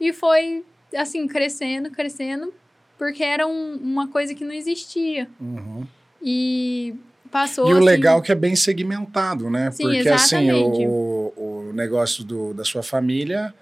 E foi, assim, crescendo, crescendo, porque era um- uma coisa que não existia. Uhum. E passou. E o assim, legal é que é bem segmentado, né? Sim, Porque assim, exatamente. o, o negócio do, da sua família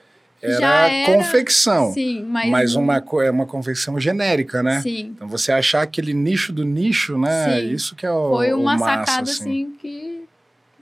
era, era- confecção. Sim, mas. Mas uma, é uma confecção genérica, né? Sim. Então você achar aquele nicho do nicho, né? Sim. Isso que é o. Foi o uma massa, sacada, assim, que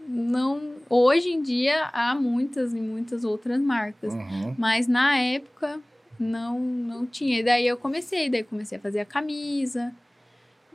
não. Hoje em dia há muitas e muitas outras marcas. Uhum. Mas na época não, não tinha. E daí eu comecei, daí comecei a fazer a camisa.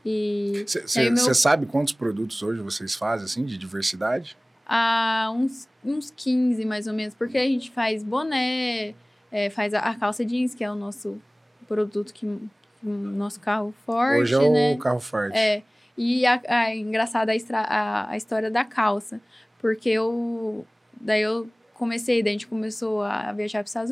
E. Você meu... sabe quantos produtos hoje vocês fazem, assim, de diversidade? Ah, uns, uns 15, mais ou menos, porque a gente faz boné, é, faz a, a, calça jeans, que é o nosso produto que. O nosso carro forte. Hoje é né? o carro forte. É. E a, a engraçada a, a, a história da calça. Porque eu. Daí eu comecei, daí a gente começou a viajar para os Estados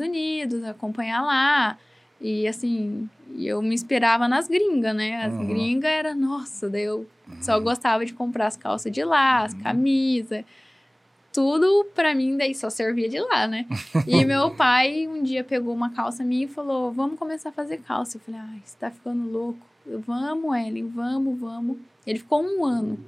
Unidos, acompanhar lá. E assim, eu me inspirava nas gringas, né? As uhum. gringas era, nossa, daí eu uhum. só gostava de comprar as calças de lá, as uhum. camisas. Tudo pra mim daí só servia de lá, né? e meu pai um dia pegou uma calça minha e falou: Vamos começar a fazer calça. Eu falei: Ai, você tá ficando louco. vamos, Ellen, vamos, vamos. Ele ficou um ano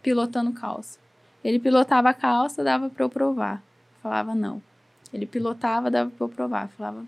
pilotando calça. Ele pilotava a calça, dava pra eu provar. Eu falava: Não. Ele pilotava, dava pra eu provar. Eu falava: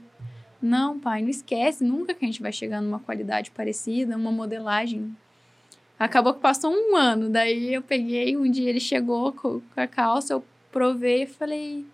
não, pai, não esquece nunca que a gente vai chegar numa qualidade parecida, uma modelagem. Acabou que passou um ano, daí eu peguei, um dia ele chegou com a calça, eu provei e falei,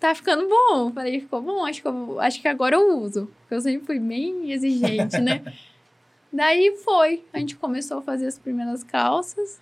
tá ficando bom. Falei, ficou bom, acho que, eu, acho que agora eu uso. Porque eu sempre fui bem exigente, né? daí foi, a gente começou a fazer as primeiras calças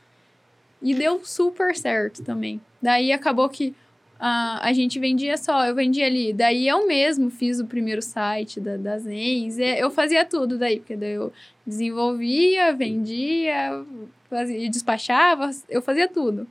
e deu super certo também. Daí acabou que a, a gente vendia só, eu vendia ali. Daí eu mesmo fiz o primeiro site da, Zens, eu fazia tudo daí, porque daí eu desenvolvia, vendia, fazia, despachava, eu fazia tudo.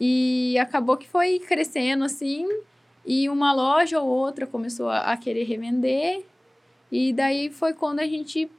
E acabou que foi crescendo assim, e uma loja ou outra começou a, a querer revender, e daí foi quando a gente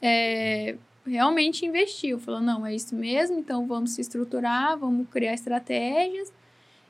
é, realmente investiu. Falou, não, é isso mesmo, então vamos se estruturar, vamos criar estratégias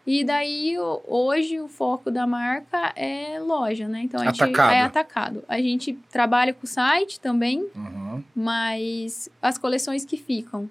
e daí, hoje, o foco da marca é loja, né? Então, a gente atacado. é atacado. A gente trabalha com o site também, uhum. mas as coleções que ficam.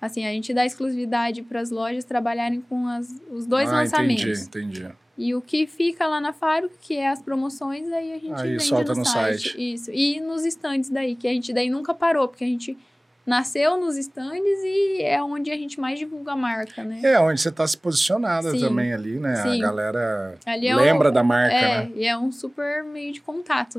Assim, a gente dá exclusividade para as lojas trabalharem com as, os dois ah, lançamentos. Entendi, entendi. E o que fica lá na Faro, que é as promoções, aí a gente aí vende solta no, no site. site. Isso. E nos estandes daí, que a gente daí nunca parou, porque a gente nasceu nos stands e é onde a gente mais divulga a marca, né? É, onde você está se posicionada Sim. também ali, né? Sim. A galera ali é lembra da marca, é, né? E é um super meio de contato,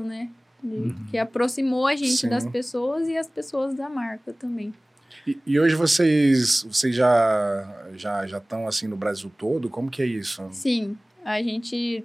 né? De, uhum. Que aproximou a gente Sim. das pessoas e as pessoas da marca também. E, e, hoje vocês, vocês já já já estão assim no Brasil todo? Como que é isso? Sim, a gente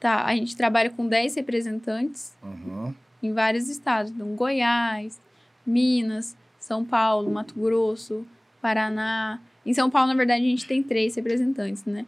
tá, a gente trabalha com 10 representantes uhum. em vários estados, no Goiás, Minas, são Paulo, Mato Grosso, Paraná. Em São Paulo, na verdade, a gente tem três representantes, né?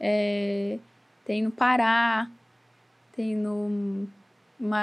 É, tem no Pará, tem no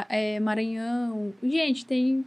é, Maranhão. Gente, tem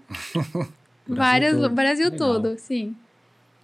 várias. Todo. Brasil legal. todo, sim.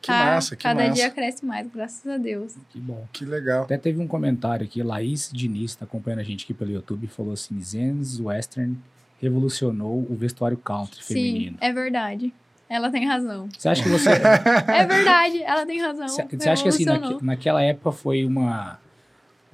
Que tá, massa, que Cada massa. dia cresce mais, graças a Deus. Que bom. Que legal. Até teve um comentário aqui, Laís Diniz, está acompanhando a gente aqui pelo YouTube, falou assim: Zen's Western revolucionou o vestuário country Sim, feminino. É verdade. Ela tem razão. Você acha que você. é verdade, ela tem razão. Você acha que assim, naque, naquela época foi uma.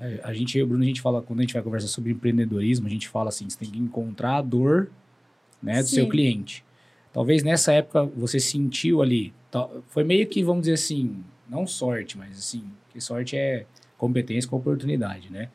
É, a gente, o Bruno, a gente fala, quando a gente vai conversar sobre empreendedorismo, a gente fala assim: você tem que encontrar a dor né, do Sim. seu cliente. Talvez nessa época você sentiu ali. Foi meio que, vamos dizer assim, não sorte, mas assim, que sorte é competência com oportunidade, né?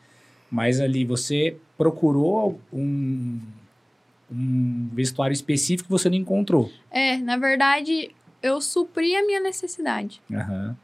Mas ali você procurou um, um vestuário específico que você não encontrou. É, na verdade, eu supri a minha necessidade. Uhum.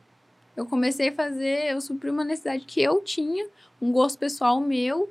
Eu comecei a fazer, eu supri uma necessidade que eu tinha, um gosto pessoal meu,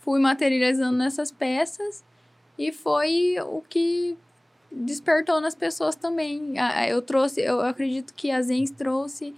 fui materializando nessas peças e foi o que despertou nas pessoas também. Eu trouxe, eu acredito que a Zens trouxe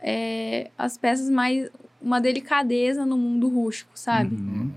é, as peças mais uma delicadeza no mundo rústico, sabe? Uhum.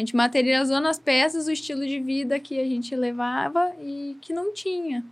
A gente materializou nas peças o estilo de vida que a gente levava e que não tinha,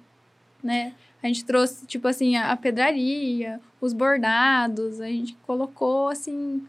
né? A gente trouxe, tipo assim, a, pedraria, os bordados, a gente colocou, assim,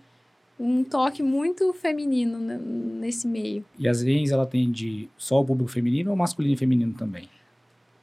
um toque muito feminino nesse meio. E às vezes ela tem de só o público feminino ou masculino e feminino também?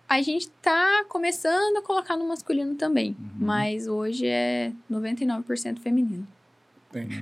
A gente tá começando a colocar no masculino também, uhum. mas hoje é 99% feminino.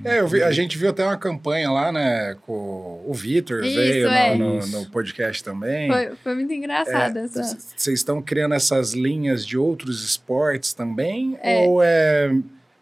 É, vi, a gente viu até uma campanha lá, né? Com o Vitor veio é. no, no, no, podcast também. Foi, foi muito engraçado é, essa. Vocês estão criando essas linhas de outros esportes também? É. Ou é,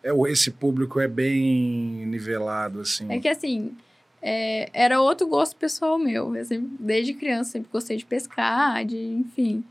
é esse público é bem nivelado, assim? É que assim, é, era outro gosto pessoal meu. Eu sempre, desde criança sempre gostei de pescar, de, enfim.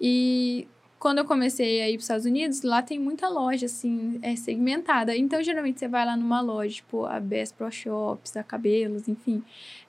E quando eu comecei a ir para os Estados Unidos, lá tem muita loja, assim, é segmentada. Então, geralmente, você vai lá numa loja, tipo a Best Pro Shops, a Cabelos, enfim.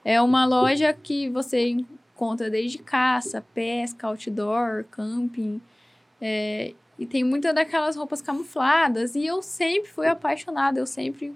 É uma loja que você encontra desde caça, pesca, outdoor, camping. É, e tem muitas daquelas roupas camufladas. E eu sempre fui apaixonada. Eu sempre...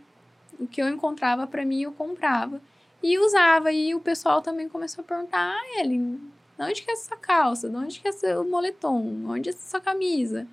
O que eu encontrava para mim, eu comprava. E usava. E o pessoal também começou a perguntar, ah, Ellen, de onde que é essa calça? De onde que é esse moletom? Onde é essa camisa?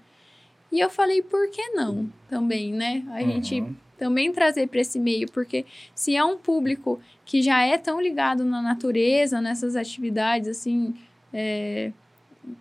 E eu falei, por que não? Também, né? A uhum. gente também trazer para esse meio, porque se é um público que já é tão ligado na natureza, nessas atividades assim, é,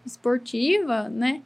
esportiva, né?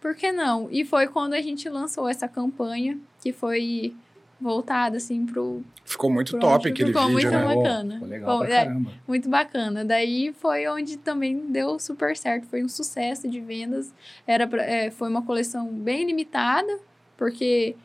Por que não? E foi quando a gente lançou essa campanha, que foi voltada assim pro ficou muito pro top aquele ficou vídeo muito né? bacana ficou legal ficou, é, muito bacana daí foi onde também deu super certo foi um sucesso de vendas era pra, é, foi uma coleção bem limitada porque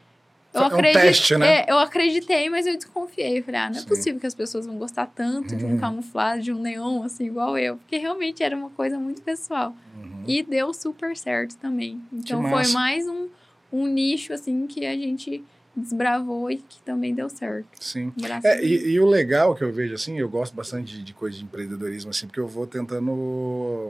eu um acreditei, teste, né? É, eu acreditei, mas eu desconfiei. Falei, ah, não é Sim. possível que as pessoas vão gostar tanto uhum. de um uhum. camuflado, de um neon, assim, igual eu. Porque realmente era uma coisa muito pessoal. Uhum. E deu super certo também. Então foi mais um, um nicho, assim, que a gente desbravou e que também deu certo. Sim. É, e, e, o legal que eu vejo, assim, eu gosto bastante de, de coisa de empreendedorismo, assim, porque eu vou tentando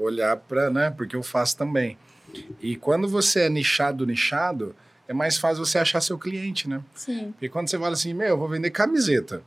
olhar para, né, porque eu faço também. E quando você é nichado, nichado, é mais fácil você achar seu cliente, né? Sim. Porque quando você fala assim, meu, eu vou vender camiseta.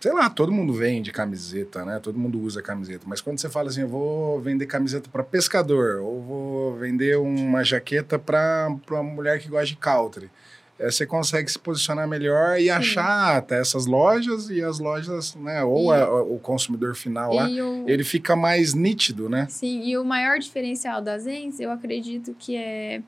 Sei lá, todo mundo vende camiseta, né? Todo mundo usa camiseta. Mas quando você fala assim, eu vou vender camiseta para pescador, ou vou vender uma jaqueta para uma mulher que gosta de country é, você consegue se posicionar melhor e Sim. achar até essas lojas e as lojas, né? Ou a, a, o consumidor final lá, o... ele fica mais nítido, né? Sim, e o maior diferencial das Zens, eu acredito que é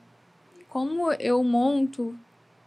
como eu monto,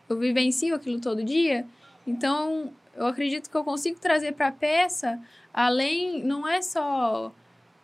eu vivencio aquilo todo dia, então eu acredito que eu consigo trazer para a peça, além, não é só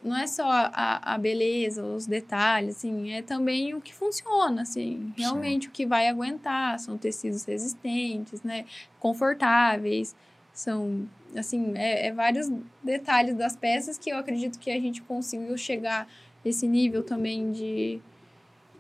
não é só a, a beleza, os detalhes, assim, é também o que funciona, assim, realmente Sim. o que vai aguentar, são tecidos resistentes, né, confortáveis, são, assim, é, é vários detalhes das peças que eu acredito que a gente conseguiu chegar esse nível também de,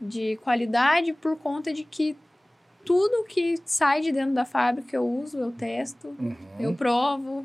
de qualidade por conta de que tudo que sai de dentro da fábrica eu uso, eu testo, uhum. eu provo,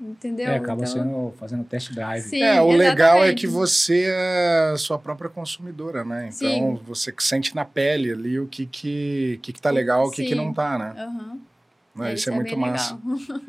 Entendeu? É, acaba então... sendo, fazendo test drive. Sim, é, o exatamente. legal é que você é sua própria consumidora, né? Então, Sim. você sente na pele ali o que que, que, que tá legal, o que, que não tá, né? Uhum. É, isso, é, é muito massa. Legal.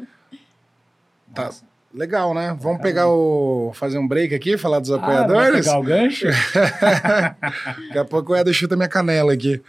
tá. Legal, né? Vamos Caramba. pegar o. fazer um break aqui, falar dos ah, apoiadores? pegar o gancho? Daqui a pouco o Eda chuta minha canela aqui.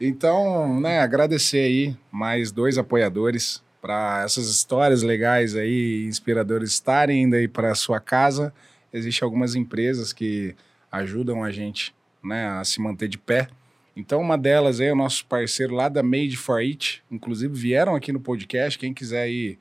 Então, né, agradecer aí mais dois apoiadores para essas histórias legais aí, inspiradoras estarem indo aí para sua casa. Existem algumas empresas que ajudam a gente né, a se manter de pé. Então, uma delas é o nosso parceiro lá da Made for It. Inclusive, vieram aqui no podcast. Quem quiser aí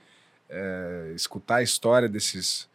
é, escutar a história desses,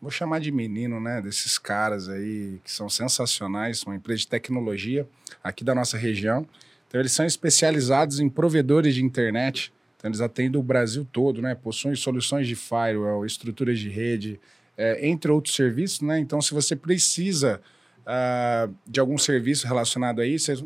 vou chamar de menino, né? Desses caras aí que são sensacionais, uma empresa de tecnologia aqui da nossa região. Então, eles são especializados em provedores de internet então, eles atendem o Brasil todo, né? Possuem soluções de firewall, estruturas de rede, é, entre outros serviços, né? Então, se você precisa uh, de algum serviço relacionado a isso, você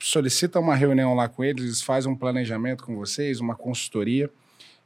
solicita uma reunião lá com eles, eles fazem um planejamento com vocês, uma consultoria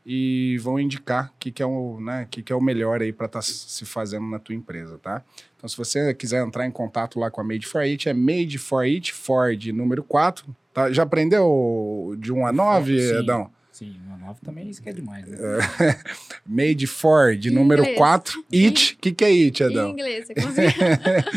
e vão indicar o que, que, é, o, né, que, que é o melhor aí para estar tá se fazendo na tua empresa, tá? Então, se você quiser entrar em contato lá com a Made for It, é Made for It, Ford número 4. Tá? Já aprendeu de 1 a 9, Sim. Edão? Sim, uma nova também isso que é demais. Né? Made for, de número 4. It. O que, que é it, Adão? Em inglês, você consegue.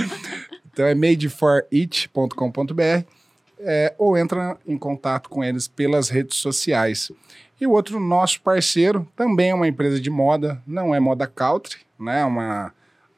então é madeforit.com.br é, ou entra em contato com eles pelas redes sociais. E o outro nosso parceiro também é uma empresa de moda, não é moda country, né? Uma,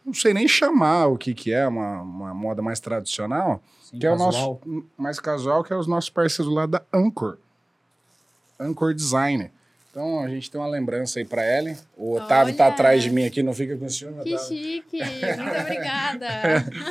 não sei nem chamar o que, que é, uma, uma moda mais tradicional, Sim, que casual. é o nosso mais casual, que é os nossos parceiros lá da Anchor. Anchor Designer. Então a gente tem uma lembrança aí para Ellen. O Otávio está atrás de mim aqui, não fica com ciúme, Que Otávio. chique! Muito obrigada!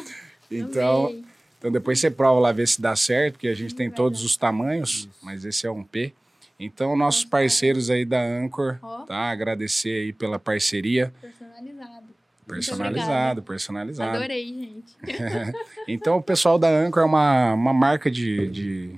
então, então depois você prova lá ver se dá certo, porque a gente tem todos os tamanhos, Isso. mas esse é um P. Então, nossos parceiros aí da Anchor, Ó. tá? Agradecer aí pela parceria. Personalizado. Personalizado, personalizado. Adorei, gente. Então, o pessoal da Anchor é uma, uma marca de, de,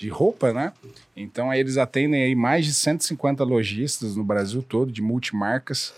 de roupa, né? Então, aí eles atendem aí mais de 150 lojistas no Brasil todo, de multimarcas.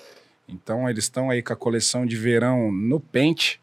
Então, eles estão aí com a coleção de verão no pente,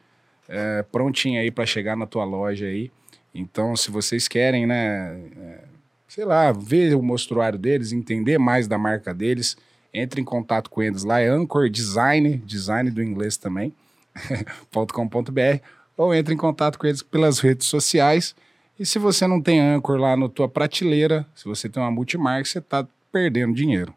é, prontinha aí para chegar na tua loja aí. Então, se vocês querem, né, é, sei lá, ver o mostruário deles, entender mais da marca deles, entre em contato com eles lá, é Anchor Design, design do inglês também, .com.br, ou entre em contato com eles pelas redes sociais. E se você não tem Anchor lá na tua prateleira, se você tem uma multimarca, você tá perdendo dinheiro,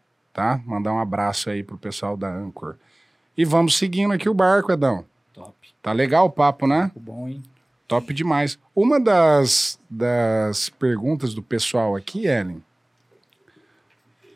tá? Mandar um abraço aí pro pessoal da Anchor. E vamos seguindo aqui o barco, Edão. Top. Tá legal o papo, né? Ficou bom, hein? Top demais. Uma das, das perguntas do pessoal aqui, Ellen,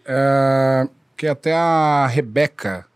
é, que até a Rebeca,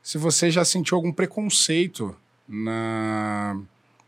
se você já sentiu algum preconceito na,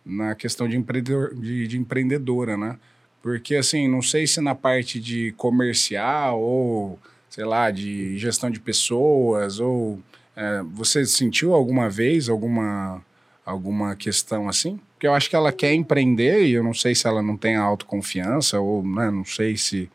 na questão de, empreendedor, de, de empreendedora, né? Porque, assim, não sei se na parte de comercial ou, sei lá, de gestão de pessoas, ou é, você sentiu alguma vez alguma, alguma questão assim? Porque eu acho que ela quer empreender e eu não sei se ela não tem a autoconfiança ou né, não sei se.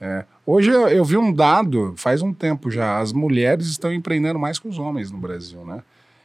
é. Hoje eu, eu vi um dado, faz um tempo já, as mulheres estão empreendendo mais que os homens no Brasil, né?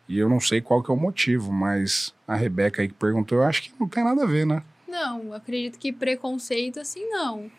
E eu não sei qual que é o motivo, mas a Rebeca aí que perguntou, eu acho que não tem nada a ver, né? Não, acredito que preconceito, assim, não.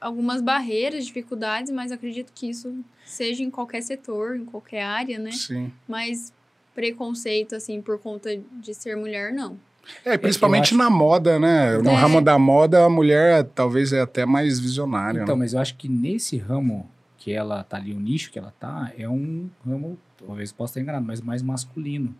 Algumas barreiras, dificuldades, mas acredito que isso seja em qualquer setor, em qualquer área, né? Sim. Mas preconceito, assim, por conta de ser mulher, não. É, principalmente eu na moda, né? No É. ramo da moda, a mulher talvez é até mais visionária. Então, né? mas eu acho que nesse ramo que ela tá ali, o nicho que ela tá, é um ramo, talvez possa estar enganado, mas mais masculino.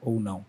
Ou não.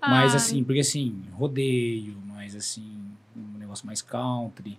Mas Ah, assim, porque assim, rodeio, mas assim, um negócio mais country.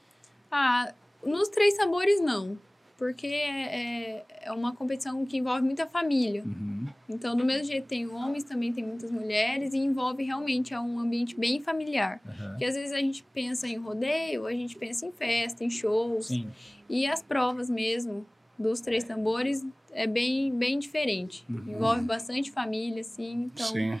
Ah, nos três sabores, não. Porque é, é- é uma competição que envolve muita família. Uhum. Então, do mesmo jeito, tem homens, também tem muitas mulheres, e envolve realmente é um ambiente bem familiar. aham. Porque às vezes a gente pensa em rodeio, a gente pensa em festa, em shows. Sim. E as provas mesmo dos três tambores é bem, bem diferente. Uhum. Envolve bastante família, assim. Então, Sim.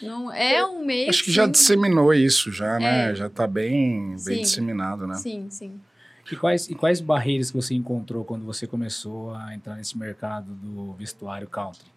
não é um meio. Acho que já sim. disseminou isso, já, né? É. Já tá bem, bem disseminado, né? Sim, sim. E quais, e quais barreiras que você encontrou quando você começou a entrar nesse mercado do vestuário country?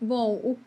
Bom, o,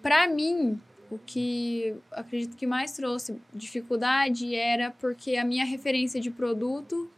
pra mim, o que acredito que mais trouxe dificuldade era porque a minha referência de produto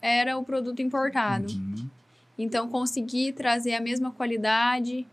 era o produto importado. Uhum. Então, conseguir trazer a mesma qualidade,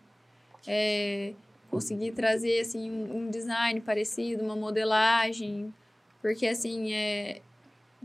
é, conseguir trazer assim, um, um design parecido, uma modelagem, porque assim, é,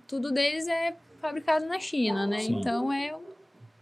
tudo deles é fabricado na China, né? Sim. Então, é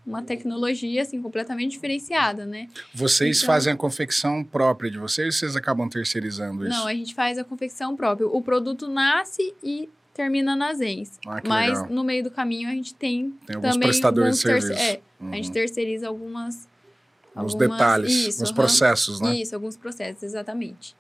uma tecnologia assim, completamente diferenciada, né? Vocês Então- fazem a confecção própria de vocês ou vocês acabam terceirizando isso? Não, a gente faz a confecção própria. O produto nasce e termina nas ENS. Ah, Mas legal. no meio do caminho a gente tem Tem alguns também prestadores de alguns terce- serviço. É, a gente Uhum. terceiriza algumas. Uns algumas- detalhes, isso, uns aham. processos, né? Isso, alguns processos, exatamente.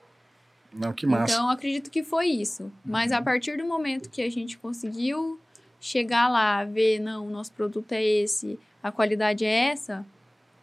Não, que massa. Então, acredito que foi isso. Mas Uhum. a partir do momento que a gente conseguiu chegar lá, ver, não, o nosso produto é esse, a qualidade é essa,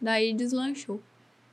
daí deslanchou.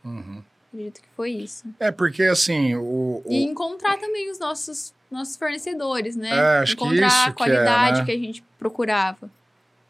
Uhum. Acredito que foi isso. É, porque assim, o, o- E encontrar também os nossos, nossos fornecedores, né? É, acho que encontrar isso a que é, qualidade né? que a gente procurava.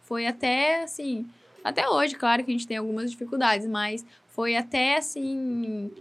Foi até assim, até hoje, claro que a gente tem algumas dificuldades, mas foi até assim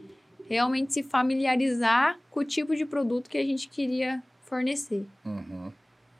realmente se familiarizar com o tipo de produto que a gente queria fornecer. Uhum.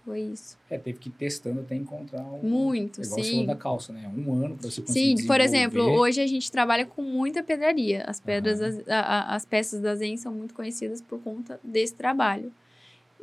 Foi isso. É, teve que ir testando até encontrar um. Muito, Igual sim. da calça, né? Um ano pra você conseguir Sim, por exemplo, hoje a gente trabalha com muita pedraria. As pedras, Aham. das- a- a- as peças da Zen são muito conhecidas por conta desse trabalho.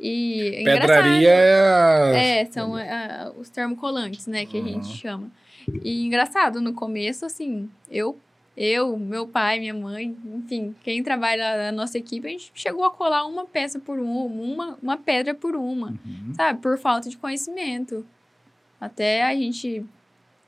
E é Pedraria engraçado. é... É, são ah, os termocolantes, né, que a gente Uhum. chama. E engraçado, no começo, assim, eu, eu, meu pai, minha mãe, enfim, quem trabalha na nossa equipe, a gente chegou a colar uma peça por uma, uma, uma pedra por uma Uhum. sabe? Por falta de conhecimento. Até a gente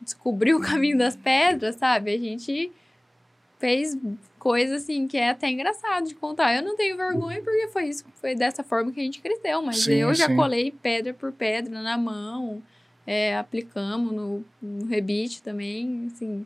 descobrir o caminho das pedras, sabe? A gente fez coisas assim que é até engraçado de contar. Eu não tenho vergonha porque foi isso, foi dessa forma que a gente cresceu, mas Sim, eu já sim. colei pedra por pedra na mão. é, aplicamos no, no Rebite também, assim.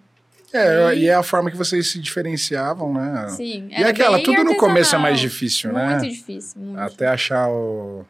É, e é a forma que vocês se diferenciavam, né? Sim. E aquela, tudo no começo é mais difícil, muito né? Muito difícil, muito. Até achar o,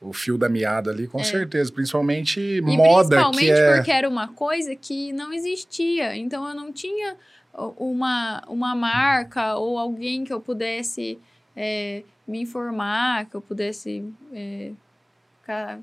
o fio da meada ali, com É. certeza. Principalmente E moda, principalmente que é... porque era uma coisa que não existia. Então eu não tinha uma, uma marca ou alguém que eu pudesse é, me informar, que eu pudesse é, ficar-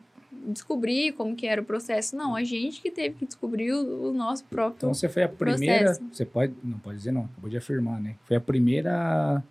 descobrir como que era o processo. Não, a gente que teve que descobrir o, o nosso próprio. Então você foi a primeira. Processo. Você pode. Não pode dizer não, acabou de afirmar, né? Foi a primeira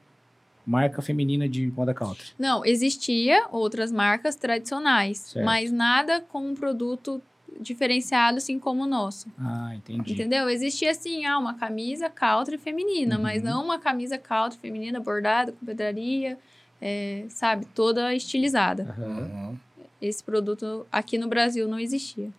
marca feminina de moda country. Não, existia outras marcas tradicionais, Certo. mas nada com um produto diferenciado assim como o nosso. Ah, entendi. Entendeu? Existia assim, ah, uma camisa country feminina, mas Uhum. não uma camisa country feminina bordada com pedraria, é, sabe, toda estilizada. Uhum. Esse produto aqui no Brasil não existia.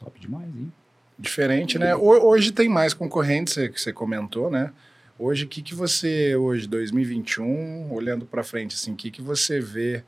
Top demais, hein? Diferente, né? Ho- Hoje tem mais concorrentes, você- que você comentou, né? Hoje, o que, que você, hoje, 2021, olhando para frente, assim, o que, que você vê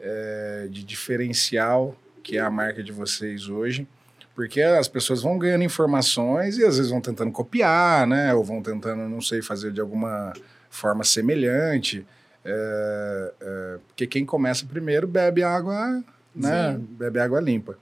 é, de diferencial que é a marca de vocês hoje? Porque as pessoas vão ganhando informações e às vezes vão tentando copiar, né? Ou vão tentando, não sei, fazer de alguma forma semelhante. É, é, porque quem começa primeiro bebe água, né? Sim. Bebe água limpa.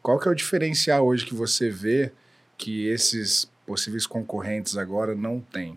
Qual que é o diferencial hoje que você vê que esses possíveis concorrentes agora não têm?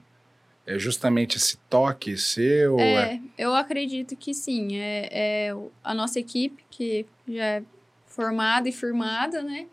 É justamente esse toque seu? É, eu acredito que sim. É, é a nossa equipe, que já é formada e firmada, né?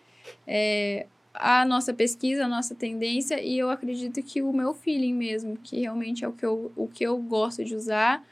É, a nossa pesquisa, a nossa tendência, e eu acredito que o meu feeling mesmo, que realmente é o que eu, o que eu gosto de usar,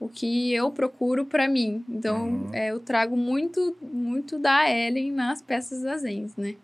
o que eu procuro para mim. Então, Uhum. é, eu trago muito, muito da Ellen nas peças da Zens, né?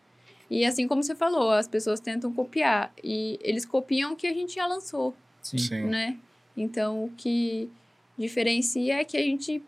E assim como você falou, as pessoas tentam copiar. E eles copiam o que a gente já lançou Sim. Sim. né? Então, o que diferencia é que a gente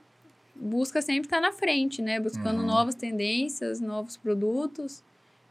busca sempre estar na frente, né? Buscando Uhum. novas tendências, novos produtos.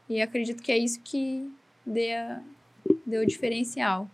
E acredito que é isso que dê, a- deu o diferencial.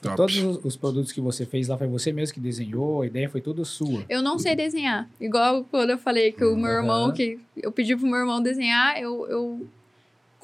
Top. Todos os, os produtos que você fez lá foi você mesmo que desenhou, a ideia foi toda sua. Eu não sei desenhar. Igual quando eu falei que o meu irmão, que eu pedi pro meu irmão desenhar, eu, eu,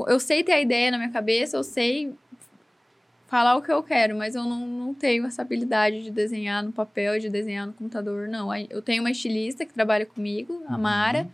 eu sei ter a ideia na minha cabeça, eu sei falar o que eu quero, mas eu não, não tenho essa habilidade de desenhar no papel, de desenhar no computador, não. Eu tenho uma estilista que trabalha comigo, a Mara.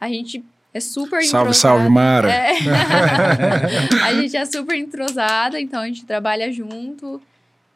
A gente é super Salve, entrosada. salve, Mara. É. a gente é super entrosada, então a gente trabalha junto.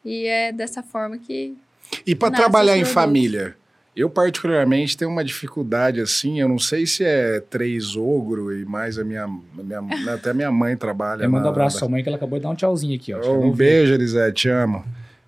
E é dessa forma que E para trabalhar em família? Eu, particularmente, tenho uma dificuldade assim. Eu não sei se é três ogro e mais a minha. a minha até minha mãe trabalha. Eu mando um abraço à sua mãe que ela acabou de dar um tchauzinho aqui, ó. Um beijo, Elisete, te amo.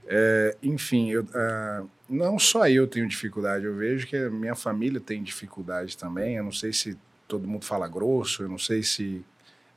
É, enfim, eu, ah, não só eu tenho dificuldade, eu vejo que a minha família tem dificuldade também. Eu não sei se todo mundo fala grosso, eu não sei se.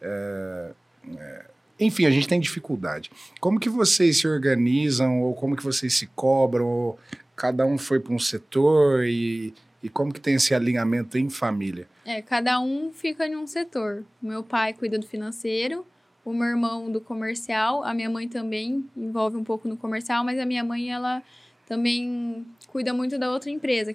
é, é, enfim, a gente tem dificuldade. Como que vocês se organizam, ou como que vocês se cobram, ou cada um foi para um setor, e, e como que tem esse alinhamento em família? É, cada um fica em um setor. O meu pai cuida do financeiro, o meu irmão do comercial, a minha mãe também envolve um pouco no comercial, mas a minha mãe, ela também cuida muito da outra empresa,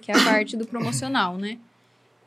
que é a parte do promocional, né?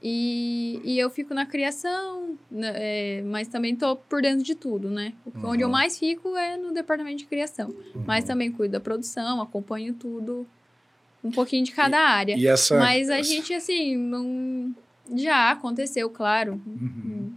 E, e eu fico na criação, é, mas também tô por dentro de tudo, né? Onde eu Uhum. mais fico é no departamento de criação. Mas também cuido da produção, acompanho tudo, um pouquinho de cada área. E essa. Mas a essa- gente, assim, não. Já aconteceu, claro. Uhum.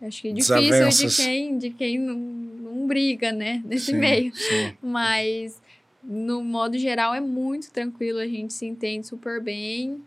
Acho que é difícil de quem, de quem não, não briga, né? Nesse Sim, meio. sim. Mas, no modo geral, é muito tranquilo. A gente se entende super bem.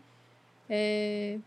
É...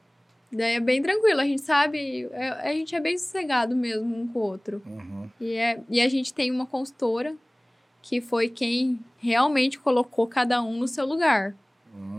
Daí é bem tranquilo. A gente sabe. é- a gente é bem sossegado mesmo um com o outro. Uhum. E, é, e a gente tem uma consultora que foi quem realmente colocou cada um no seu lugar.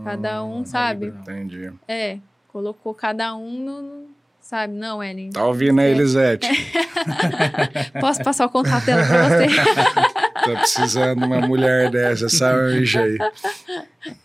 Cada um, Hum, sabe? Bruno. Entendi. É, colocou cada um no. sabe? Não, Ellen. Tá ouvindo aí, É. Elisete? Posso passar o contato dela pra você? Tô precisando de uma mulher dessa, essa anja aí.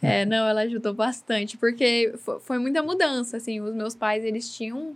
é, não, ela ajudou bastante, porque fo- foi muita mudança, assim. Os meus pais, eles tinham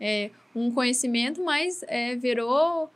é, um conhecimento, mas é, virou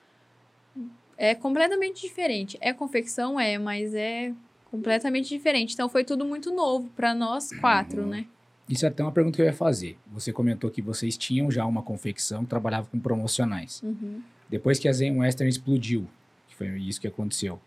é completamente diferente. É confecção, é, mas é completamente diferente. Então foi tudo muito novo para nós quatro, né? Isso é até uma pergunta que eu ia fazer. Você comentou que vocês tinham já uma confecção que trabalhava com promocionais. Uhum. Depois que a Zen Western explodiu, que foi isso que aconteceu,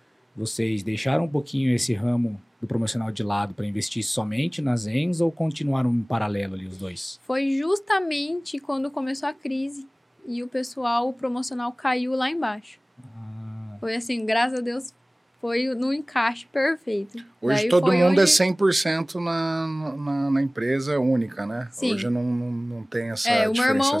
vocês deixaram um pouquinho esse ramo do promocional de lado para investir somente nas Zens ou continuaram em paralelo ali os dois? Foi justamente quando começou a crise e o pessoal o promocional caiu lá embaixo. Ah, Foi assim, graças a Deus, foi no encaixe perfeito. Hoje Daí todo foi mundo é onde- 100% na, na, na empresa única, né? Sim. Hoje não, não, não tem essa É, o meu irmão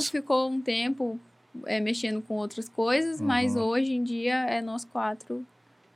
ficou um tempo é, mexendo com outras coisas, mas Uhum. hoje em dia é nós quatro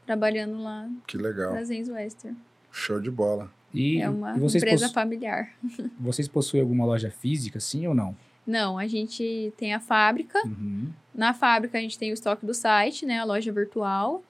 trabalhando lá Que legal. na Zens Western. Show de bola. E, É uma e vocês, empresa possu- familiar. vocês possuem alguma loja física, sim ou não? Não, a gente tem a fábrica. Uhum. Na fábrica a gente tem o estoque do site, né, a loja virtual,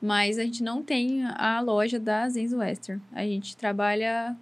mas a gente não tem a loja da Zens Western. A gente trabalha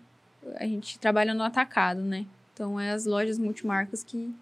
a gente trabalha no atacado, né? Então é as lojas multimarcas que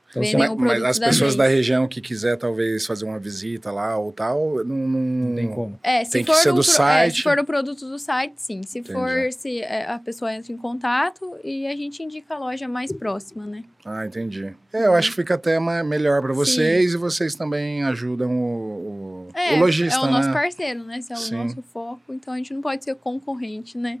Então, Mas, mas as da pessoas gente. da região que quiser talvez fazer uma visita lá ou tal, não, não, não tem como. É, se Tem que for ser o do pro- é, site. se for o produto do site, sim. Se Entendi. for, se é, a pessoa entra em contato e a gente indica a loja mais próxima, né? Ah, entendi. É, eu acho que fica até melhor para vocês e vocês também ajudam o, o, É, o lojista, é o nosso né? parceiro, né? Se é o Sim. nosso foco, então a gente não pode ser concorrente, né?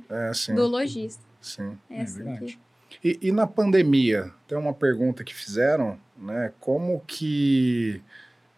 É, sim, Do lojista. sim. É, É assim verdade. que... E, e na pandemia, tem uma pergunta que fizeram, né? Como que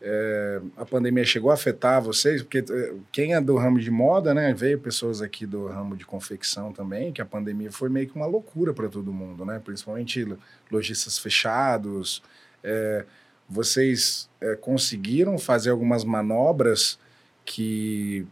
é, a pandemia chegou a afetar vocês? Porque é, quem é do ramo de moda, né? Veio pessoas aqui do ramo de confecção também, que a pandemia foi meio que uma loucura para todo mundo, né? Principalmente lo- lojistas fechados. É, vocês é, conseguiram fazer algumas manobras que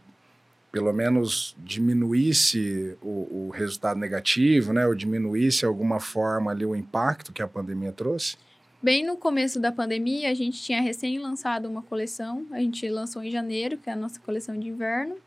pelo menos diminuísse o, o resultado negativo, né? Ou diminuísse alguma forma ali o impacto que a pandemia trouxe? Bem no começo da pandemia, a gente tinha recém lançado uma coleção. A gente lançou em janeiro, que é a nossa coleção de inverno.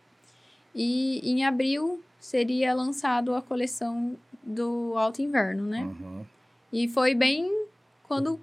E em abril seria lançado a coleção do alto inverno, né? Uhum. E foi bem quando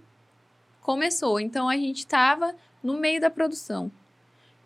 começou. Então a gente estava no meio da produção.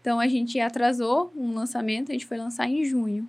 Então a gente atrasou um lançamento, a gente foi lançar em junho.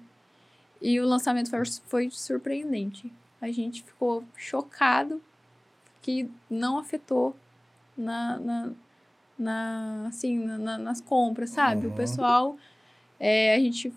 E o lançamento foi, foi surpreendente. A gente ficou chocado que não afetou na, na, na- assim, na- na- nas compras, sabe? Uhum. O pessoal, é, a gente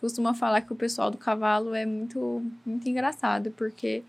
costuma falar que o pessoal do cavalo é muito, muito engraçado, porque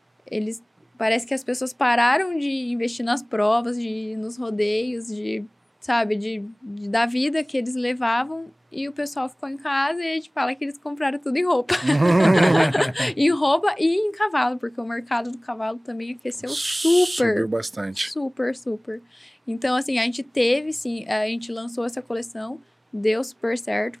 eles parece que as pessoas pararam de investir nas provas, de nos rodeios, de sabe, de, de- da vida que eles levavam e o pessoal ficou em casa e a gente fala que eles compraram tudo em roupa. em roupa e em cavalo, porque o mercado do cavalo também aqueceu Subiu super, bastante. super, super. Então, assim, a gente teve, sim, a gente lançou essa coleção, deu super certo.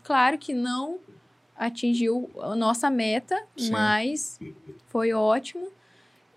Claro que não atingiu a nossa meta, Sim. mas foi ótimo.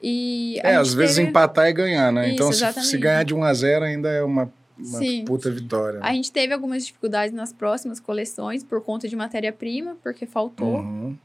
E É, às vezes teve- empatar é ganhar, né? Isso, então, se, se ganhar de 1 a 0 ainda é uma, uma Sim. puta vitória. A gente teve algumas dificuldades nas próximas coleções por conta de matéria-prima, porque faltou. Uhum.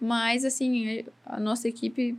Mas, assim, a nossa equipe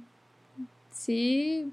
se,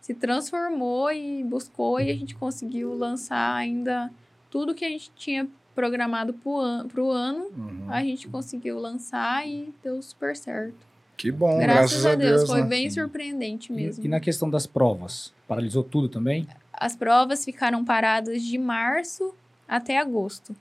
se transformou e buscou e a gente conseguiu lançar ainda tudo que a gente tinha programado para o ano. Uhum. A gente conseguiu lançar e deu super certo. Que bom, Graças, a Deus, foi né? bem surpreendente mesmo. E, e na questão das provas, paralisou tudo também? As provas ficaram paradas de março até agosto.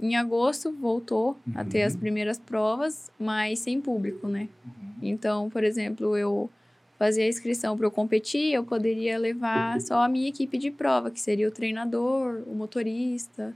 Em agosto voltou a ter as primeiras provas, mas sem público, né? Então, por exemplo, eu fazia a inscrição para eu competir, eu poderia levar só a minha equipe de prova, que seria o treinador, o motorista,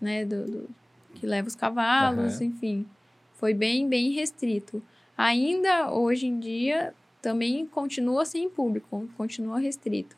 né, do, do- que leva os cavalos, Aham. enfim. Foi bem, bem restrito. Ainda hoje em dia também continua sem público, continua restrito.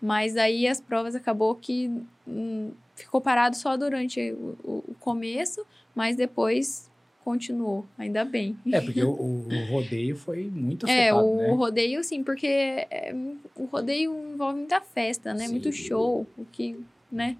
Mas aí as provas acabou que hum, ficou parado só durante o, o- começo, mas depois continuou, ainda bem. É, porque o, o- rodeio foi muito É, afetado, o né? rodeio, sim, porque é, o rodeio envolve muita festa, né? Sim. Muito show, o que, né?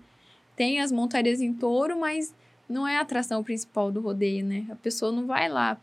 Tem as montarias em touro, mas não é a atração principal do rodeio, né? A pessoa não vai lá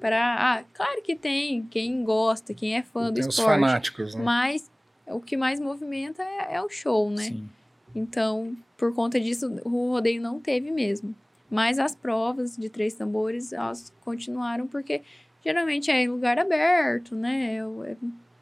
para... Ah, claro que tem quem gosta, quem é fã do Tem os esporte. fanáticos, né? Mas o que mais movimenta é, é o show, né? Sim. Então, por conta disso, o rodeio não teve mesmo. Mas as provas de três tambores, elas continuaram porque Geralmente é em lugar aberto, né? É, é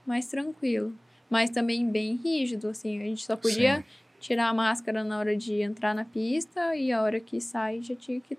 mais tranquilo. Mas também bem rígido, assim. A gente só podia Sim. tirar a máscara na hora de entrar na pista e a hora que sai já tinha que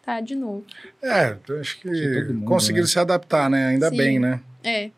estar de novo. É, eu acho que mundo, conseguiram né? se adaptar, né? Ainda Sim. bem, né? É,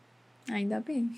ainda bem.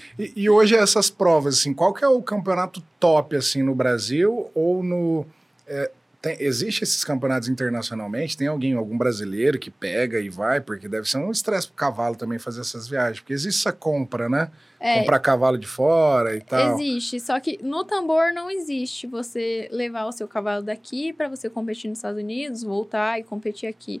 E, e hoje essas provas, assim, qual que é o campeonato top, assim, no Brasil ou no... é, tem, existe esses campeonatos internacionalmente? Tem alguém, algum brasileiro que pega e vai? Porque deve ser um estresse pro cavalo também fazer essas viagens. Porque existe essa compra, né? É, Comprar cavalo de fora e tal. Existe, só que no tambor não existe você levar o seu cavalo daqui para você competir nos Estados Unidos, voltar e competir aqui.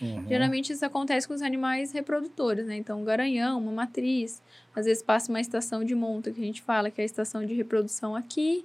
Uhum. Geralmente isso acontece com os animais reprodutores, né? Então, um garanhão, uma matriz, às vezes passa uma estação de monta, que a gente fala que é a estação de reprodução aqui,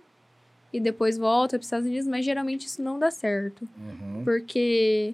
e depois volta para os Estados Unidos, mas geralmente isso não dá certo. Uhum. Porque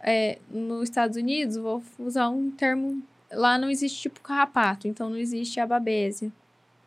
é, nos Estados Unidos, vou usar um termo, lá não existe tipo carrapato, então não existe a babésia,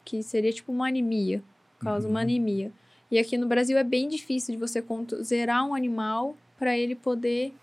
que seria tipo uma anemia, causa uma Uhum. anemia. E aqui no Brasil é bem difícil de você zerar um animal para ele poder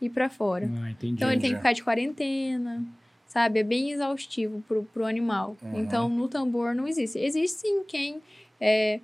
ir para fora. Ah, entendi. Então ele tem que ficar de quarentena, sabe? É bem exaustivo pro, pro animal. Uhum. Então no tambor não existe. Existe sim quem é,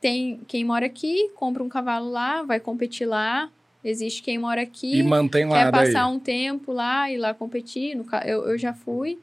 tem quem mora aqui, compra um cavalo lá, vai competir lá. Existe quem mora aqui, E mantém lá quer daí. passar um tempo lá e lá competir. No, eu, eu já fui,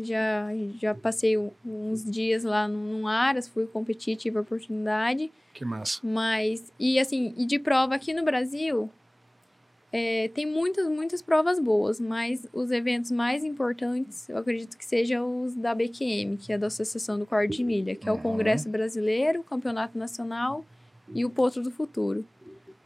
já, já passei uns dias lá num, num Aras, fui competir, tive a oportunidade. Que massa. Mas, e assim, e de prova aqui no Brasil, é, tem muitas, muitas provas boas, mas os eventos mais importantes, eu acredito que sejam os da BQM, que é da Associação do Corte de Milha, que é o Uhum. Congresso Brasileiro, o Campeonato Nacional e o Potro do Futuro.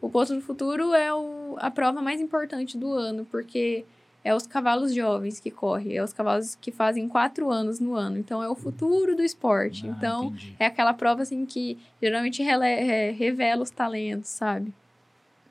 O Potro do Futuro é o, a prova mais importante do ano, porque é os cavalos jovens que correm, é os cavalos que fazem quatro anos no ano. Então, é o futuro do esporte. Ah, então, entendi. é aquela prova assim que geralmente é, revela os talentos, sabe?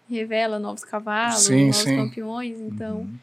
Revela novos cavalos, Sim, novos sim. campeões. Então, Uhum.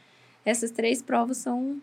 essas três provas são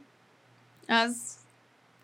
as.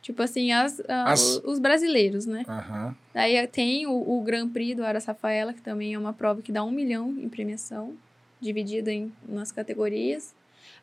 Tipo assim, as, a- As- os brasileiros, né? Aham. Aí tem o, o Grand Prix do Aras Rafaela, que também é uma prova que dá um milhão em premiação, dividida em nas categorias.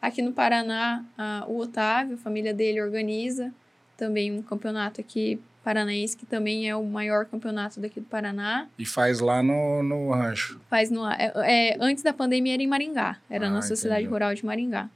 Aqui no Paraná, a- o Otávio, a família dele, organiza também um campeonato aqui paranaense, que também é o maior campeonato daqui do Paraná. E faz lá no, no rancho. Faz no, é, é, antes da pandemia era em Maringá, era Ah, na Sociedade entendi. Rural de Maringá.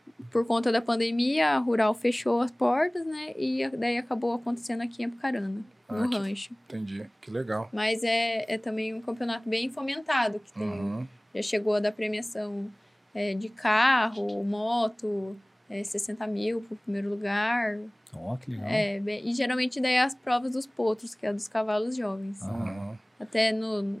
Por conta da pandemia, a Rural fechou as portas, né? E daí acabou acontecendo aqui em Apucarana, no Ah, que- rancho. Entendi. Que legal. Mas é, é também um campeonato bem fomentado, que tem, Uhum. já chegou a dar premiação é, de carro, moto, é, 60 mil por primeiro lugar. Ó, que legal. É, bem- e geralmente daí é as provas dos potros, que é a dos cavalos jovens. Ah. Até no,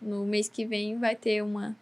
no mês que vem vai ter uma,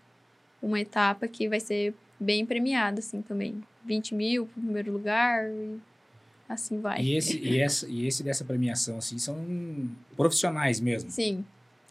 uma etapa que vai ser bem premiada, assim, também. 20 mil pro primeiro lugar e assim vai. E esse, e, essa, e esse dessa premiação, assim, são profissionais mesmo. Sim,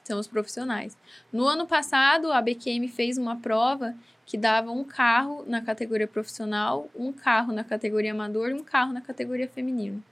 são os profissionais. No ano passado, a BQM fez uma prova que dava um carro na categoria profissional, um carro na categoria amador e um carro na categoria feminino.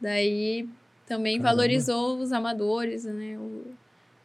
Daí também Caramba. valorizou os amadores, né? O-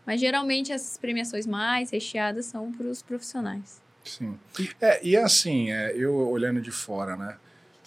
Mas geralmente essas premiações mais recheadas são para os profissionais. Sim. É, e assim, é, eu olhando de fora, né?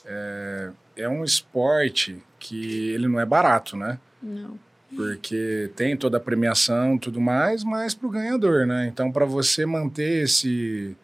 É, é um esporte que ele não é barato, né? Não. Porque tem toda a premiação tudo mais, mas para o ganhador, né? Então, para você manter esse.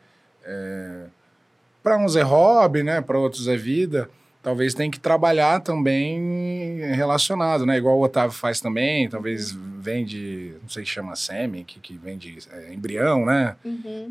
para uns é hobby, né? Para outros é vida. Talvez tem que trabalhar também relacionado, né? Igual o Otávio faz também. Talvez vende, não sei se chama sêmen, que, que vende é, embrião, né? Uhum.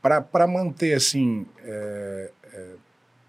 para manter assim é, é,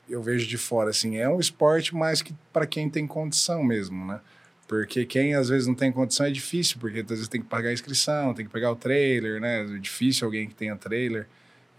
eu vejo de fora assim é um esporte mais que para quem tem condição mesmo né porque quem às vezes não tem condição é difícil porque às vezes tem que pagar a inscrição tem que pegar o trailer né é difícil alguém que tenha trailer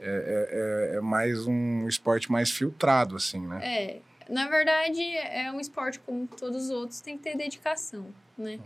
é, é, é- é mais um esporte mais filtrado assim né É, na verdade, é um esporte como todos os outros, tem que ter dedicação, né?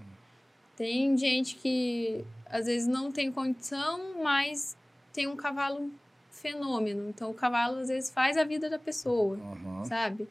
Tem gente que às vezes não tem condição, mas tem um cavalo fenômeno. Então, o cavalo às vezes faz a vida da pessoa, Uhum. sabe?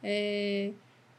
É,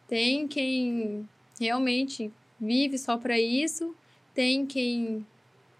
tem quem realmente vive só para isso, tem quem,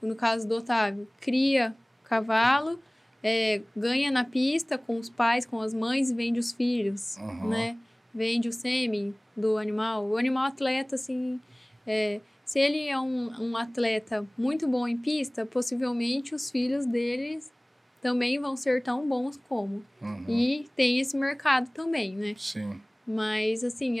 no caso do Otávio, cria cavalo, é, ganha na pista com os pais, com as mães, vende os filhos, Uhum. né? Vende o sêmen do animal. O animal atleta, assim, é, se ele é um, um atleta muito bom em pista, possivelmente os filhos deles também vão ser tão bons como. Uhum. E tem esse mercado também, né? Sim. Mas, assim,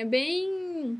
é bem.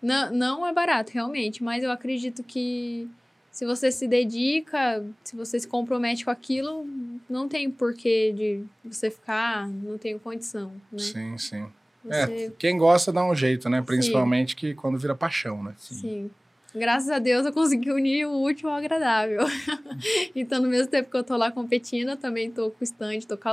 Não, não é barato, realmente, mas eu acredito que se você se dedica, se você se compromete com aquilo, não tem porquê de você ficar, "Ah, não tenho condição, né? Sim, sim. Você, É, quem gosta dá um jeito, né? Principalmente que quando vira paixão, né? sim. Graças a Deus eu consegui unir o útil ao agradável. então, no mesmo tempo que eu tô lá competindo, eu também tô com o stand, tô com a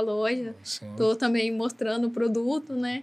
loja, Sim. tô também mostrando o produto, né?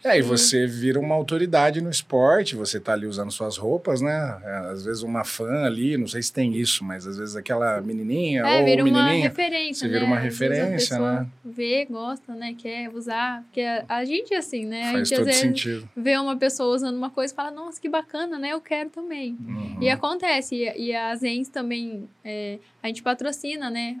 É, e você vira uma autoridade no esporte, você tá ali usando suas roupas, né? É, às vezes uma fã ali, não sei se tem isso, mas às vezes aquela menininha É, ou vira uma menininha. referência, você vira né? uma Às referência, a né? Vê, gosta, né? Quer usar. Porque a, a gente é assim, né? A Faz gente às todo vezes sentido. vê uma pessoa usando uma coisa e fala, nossa, que bacana, né? Eu quero também. Uhum. E acontece. E, e a Zens também, é, a gente patrocina, né?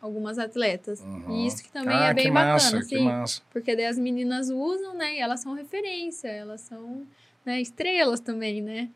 Algumas atletas. Uhum. E isso que também ah, é bem bacana, assim. Massa. Porque daí as meninas usam, né? E elas são referência, elas são né, estrelas também, né?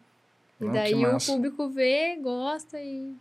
E Não, que daí o público vê, gosta e,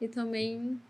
e também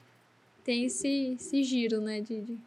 tem esse, esse giro, né? De, de-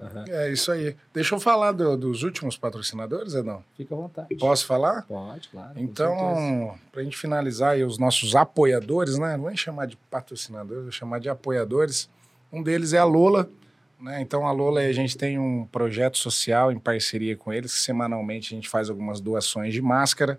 Aham. É isso aí. Deixa eu falar do- dos últimos patrocinadores, Edão. Fica à vontade. Posso falar? Pode, claro. Então, para a gente finalizar aí, os nossos apoiadores, né? Não vou nem chamar de patrocinadores, vou chamar de apoiadores. Um deles é a Lola. Né? Então, a Lola, a gente tem um projeto social em parceria com eles, que semanalmente a gente faz algumas doações de máscara.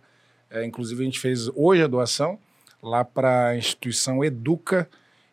É, inclusive, a gente fez hoje a doação lá para a instituição Educa.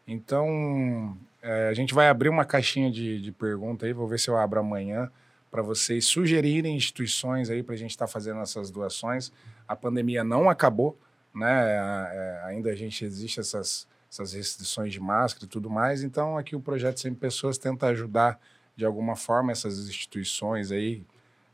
Então, é, a gente vai abrir uma caixinha de, de pergunta aí, vou ver se eu abro amanhã, para vocês sugerirem instituições aí para a gente estar fazendo essas doações. A pandemia não acabou, né? É, ainda a gente existe essas, essas restrições de máscara e tudo mais. Então, aqui o projeto Sempre Pessoas tenta ajudar de alguma forma essas instituições aí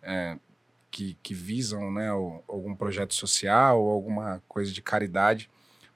é, que, que visam né, o- algum projeto social ou alguma coisa de caridade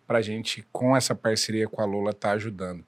para a gente, com essa parceria com a Lola, estar ajudando.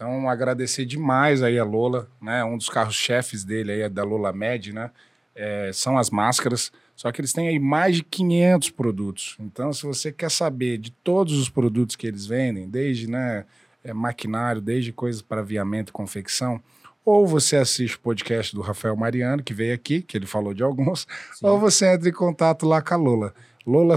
Então, agradecer demais aí a Lola, né? Um dos carros-chefes dele aí, é da Lola Med, né? é, são as máscaras. Só que eles têm aí mais de 500 produtos. Então, se você quer saber de todos os produtos que eles vendem, desde né, é, maquinário, desde coisas para aviamento e confecção, ou você assiste o podcast do Rafael Mariano, que veio aqui, que ele falou de alguns, Sim. ou você entra em contato lá com a Lola. Lola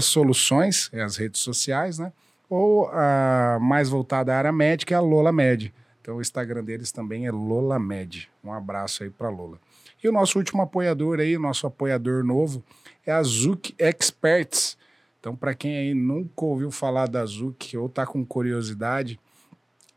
Soluções, é as redes sociais, né? Ou a mais voltada à área médica é a Lola Med. Então o Instagram deles também é Lola Med. Um abraço aí para Lola. E o nosso último apoiador aí, nosso apoiador novo, é a Zuc Experts. Então, para quem aí nunca ouviu falar da Zuc ou tá com curiosidade,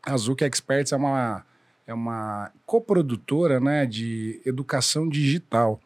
a Zuc Experts é uma, é uma coprodutora né, de educação digital.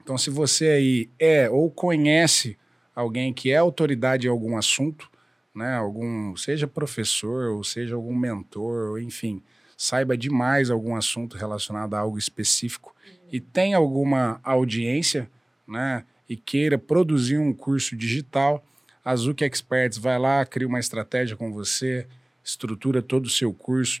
Então, se você aí é ou conhece alguém que é autoridade em algum assunto, né, algum, seja professor, ou seja algum mentor, ou enfim, saiba demais algum assunto relacionado a algo específico e tem alguma audiência, né, e queira produzir um curso digital, a Zuc Experts vai lá, cria uma estratégia com você, estrutura todo o seu curso,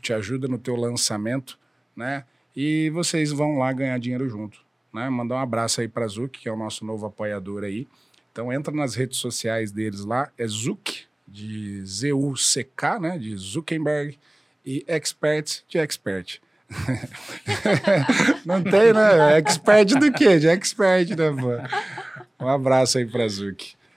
te ajuda no teu lançamento, né, e vocês vão lá ganhar dinheiro junto, né, mandar um abraço aí para a Zuc, que é o nosso novo apoiador aí, então entra nas redes sociais deles lá, é Zuc, de Z-U-C-K, né, de Zuckerberg, e Expert de Expert. Não tem, né? Expert do quê? De expert, né, pô? Um abraço aí pra Zuc.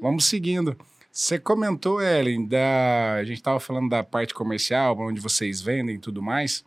Vamos seguindo. Você comentou, Ellen, da... a gente estava falando da parte comercial, onde vocês vendem e tudo mais.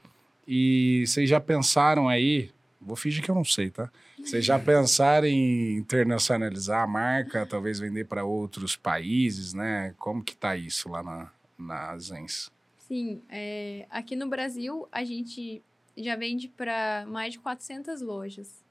E vocês já pensaram aí, vou fingir que eu não sei, tá? Vocês já pensaram em internacionalizar a marca, talvez vender para outros países, né? Como que tá isso lá na, na Zens? Sim, é, aqui no Brasil a gente já vende para mais de 400 lojas.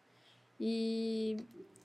E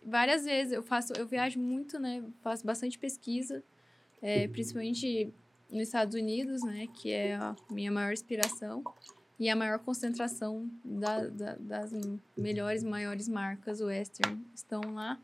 várias vezes eu faço, eu viajo muito, né? Faço bastante pesquisa, é, principalmente nos Estados Unidos, né? Que é a minha maior inspiração e a maior concentração da, da- das melhores, maiores marcas western estão lá.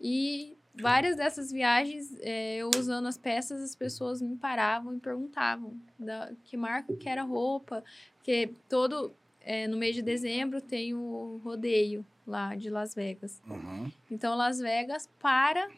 E várias dessas viagens, é, eu usando as peças, as pessoas me paravam e perguntavam da, que marca que era a roupa, porque todo é, no mês de dezembro tem o rodeio lá de Las Vegas. Uhum. Então, Las Vegas para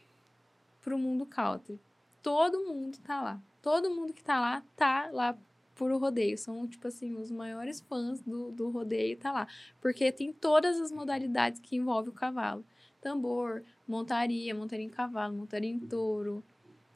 pro mundo country. Todo mundo tá lá. Todo mundo que tá lá, tá lá por o rodeio. São, tipo assim, os maiores fãs do, do rodeio tá lá. Porque tem todas as modalidades que envolve o cavalo. Tambor, montaria, montaria em cavalo, montaria em touro,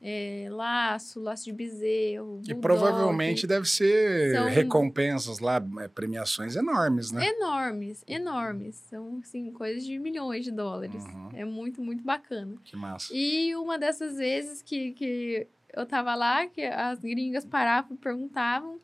é, laço, laço de bezerro. E bulldog. provavelmente deve ser São- recompensas lá, é, premiações enormes, né? Enormes, enormes. São, assim, coisas de milhões de dólares. Uhum. É muito, muito bacana. Que massa. E uma dessas vezes que, que eu tava lá, que as gringas paravam e perguntavam,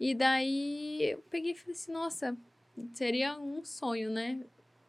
e daí eu peguei e falei assim, nossa, seria um sonho, né?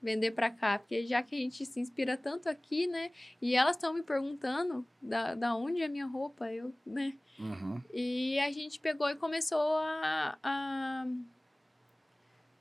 Vender pra cá, porque já que a gente se inspira tanto aqui, né? E elas estão me perguntando da, da onde é a minha roupa, eu, né? Uhum. E a gente pegou e começou a, a-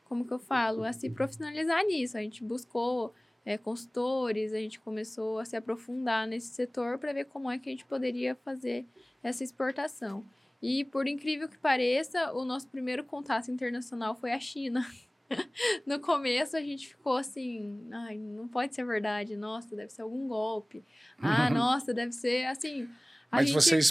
como que eu falo, a se profissionalizar nisso. A gente buscou é, consultores, a gente começou a se aprofundar nesse setor para ver como é que a gente poderia fazer essa exportação. E por incrível que pareça, o nosso primeiro contato internacional foi a China. no começo a gente ficou assim, ai, não pode ser verdade, nossa, deve ser algum golpe. Ah, nossa, deve ser assim. Mas gente- vocês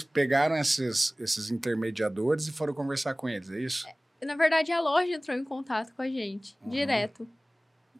pegaram esses, esses intermediadores e foram conversar com eles, é isso? Na verdade, a loja entrou em contato com a gente, Uhum. direto.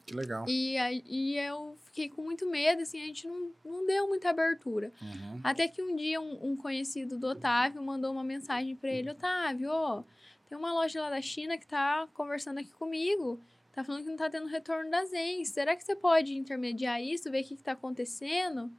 Que legal. E, e eu fiquei com muito medo, assim, a gente não, não deu muita abertura. Uhum. Até que um dia um, um conhecido do Otávio mandou uma mensagem pra ele, Otávio, ó, tem uma loja lá da China que tá conversando aqui comigo, tá falando que não tá tendo retorno das ENS. Será que você pode intermediar isso, ver o que, que tá acontecendo?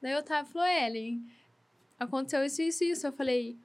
Daí o Otávio falou, Ellen, aconteceu isso, isso, isso. Eu falei,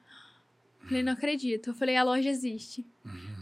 falei, não acredito. Eu falei, a loja existe.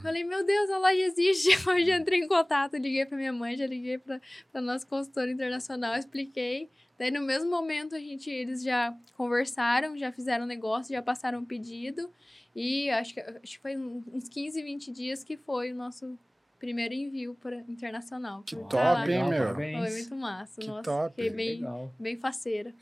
Falei, meu Deus, a loja existe. Eu já entrei em contato, liguei pra minha mãe, já liguei pra, pra nossa consultora internacional, expliquei. Daí, no mesmo momento, a gente, eles já conversaram, já fizeram negócio, já passaram o pedido. E acho que, acho que foi uns 15, 20 dias que foi o nosso primeiro envio para internacional. Que Pra top, lá. hein, meu? Foi muito massa. Que Nossa, top. fiquei bem, Legal. bem faceira.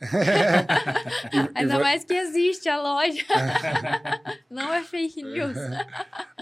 E- Ainda mais que existe a loja. Não é fake news.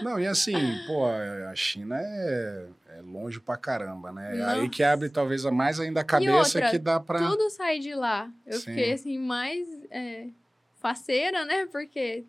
Não, e assim, pô, a China é, é longe pra caramba, né? Nossa. Aí que abre talvez a mais ainda a cabeça outra, que dá pra. Tudo sai de lá. Eu Sim. fiquei assim, mais é, faceira, né? Porque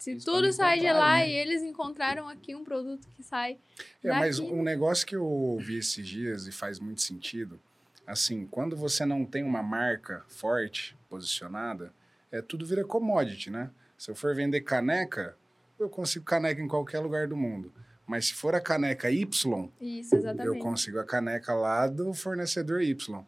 se Eles tudo sai de lá né? e eles encontraram aqui um produto que sai É, mas daqui. um negócio que eu ouvi esses dias e faz muito sentido, assim, quando você não tem uma marca forte, posicionada, é, tudo vira commodity, né? Se eu for vender caneca, eu consigo caneca em qualquer lugar do mundo. Mas se for a caneca Y, Isso, eu consigo a caneca lá do fornecedor Y.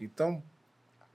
Então,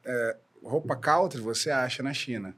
é, roupa country você acha na China,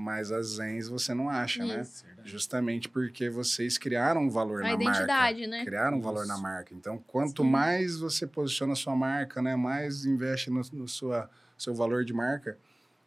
mas as Zens você não acha, né? Isso. Justamente porque vocês criaram um valor A na identidade, marca. né? Criaram um valor Isso. na marca. Então, quanto Sim. mais você posiciona a sua marca, né, mais investe no, no sua, seu valor de marca,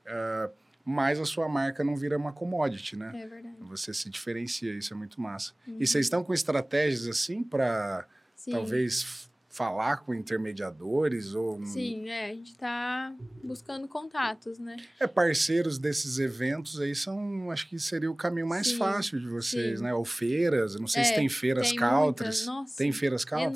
ah, mais a sua marca não vira uma commodity, né? É verdade. Você se diferencia, isso é muito massa. Uhum. E vocês estão com estratégias assim para talvez falar com intermediadores ou Sim, é, a gente tá buscando contatos, né? é parceiros desses eventos aí são, acho que seria o caminho mais Sim, fácil de vocês, sim. né? Ou feiras, não sei se É, tem feiras tem countries. muitas, nossa, Tem feiras countries?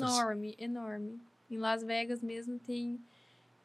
Enorme, enorme. Em Las Vegas mesmo tem.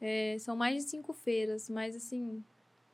é, são mais de cinco feiras, mas assim,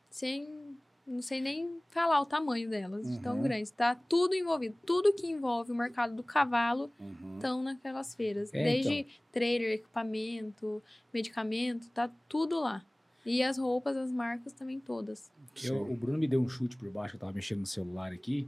sem. Não sei nem falar o tamanho delas, de tão Uhum. grandes. Tá tudo envolvido. Tudo que envolve o mercado do cavalo Uhum. estão naquelas feiras. É, Desde trailer, equipamento, medicamento, tá tudo lá. E as roupas, as marcas também todas. Eu- o Bruno me deu um chute por baixo, eu tava mexendo no celular aqui,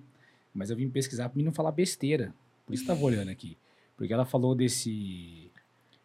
mas eu vim pesquisar pra mim não falar besteira. Por isso que tava olhando aqui. Porque ela falou desse,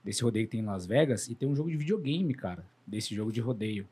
desse rodeio que tem em Las Vegas e tem um jogo de videogame, cara, desse jogo de rodeio.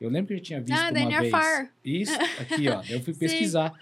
Eu lembro que eu tinha visto Ah, uma vez. NFR. Isso, aqui, ó. Eu fui pesquisar.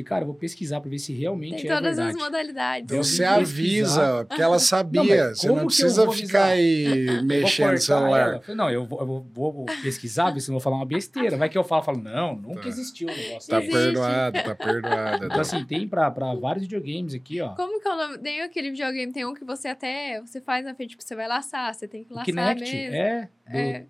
E, cara, eu vou pesquisar pra ver se realmente Tem é todas verdade. as modalidades. Eu Você avisa, porque ela sabia. mas você não precisa ficar aí mexendo no celular. falei, não, eu vou, eu vou- vou pesquisar, ver se eu não vou falar uma besteira. Vai que eu falo, falo, não, nunca Tá. existiu um negócio Tá perdoado, tá perdoado. Então, assim, tem pra, pra vários videogames aqui, ó. Como que é o nome? Tem aquele videogame, tem um que você até. Você faz na frente, tipo, você vai laçar, você tem que O laçar Kinect mesmo. é do É.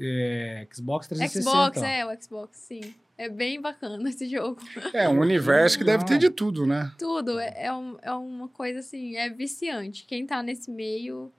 é, Xbox 360. Xbox, ó. é, o Xbox, sim. É bem bacana esse jogo. É um universo que deve ter de tudo, né? Tudo. É, é, um- é uma coisa assim, é viciante. Quem tá nesse meio.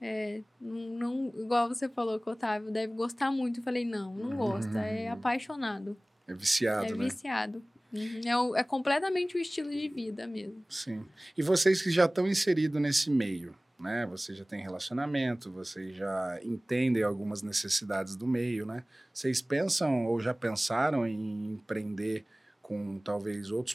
É, não, não- igual você falou que o Otávio deve gostar muito. Eu falei, não, não gosta. É Uhum. apaixonado. É viciado, é né? viciado. Uhum. É, é completamente o estilo de vida mesmo. Sim. E vocês que já estão inseridos nesse meio, né? Vocês já têm relacionamento, vocês já entendem algumas necessidades do meio, né? Vocês pensam ou já pensaram em empreender com talvez outros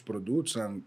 produtos, né?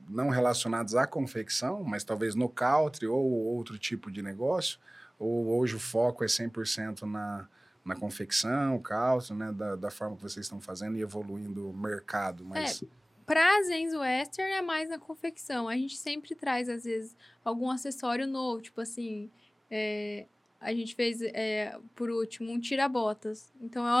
não relacionados à confecção, mas talvez no country ou outro tipo de negócio? Ou hoje o foco é 100% na, na confecção, country, né? Da, da forma que vocês estão fazendo e evoluindo o mercado, mas... Pra Zenz Western é mais na confecção. A gente sempre traz, às vezes, algum acessório novo. Tipo assim, é, a gente fez, é, por último, um tira-botas. Então é um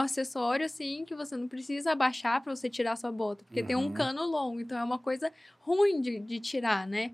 acessório, assim, que você não precisa abaixar pra você tirar sua bota. Porque tem um Uhum. cano longo. Então é uma coisa ruim de, de tirar, né?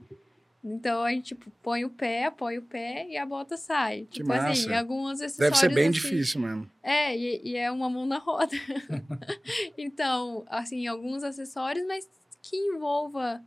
Então a gente, tipo, põe o pé, apoia o pé e a bota sai. Que tipo assim, massa. alguns acessórios. Deve ser bem assim, difícil mesmo. é, e, e é uma mão na roda. então, assim, alguns acessórios, mas que envolva,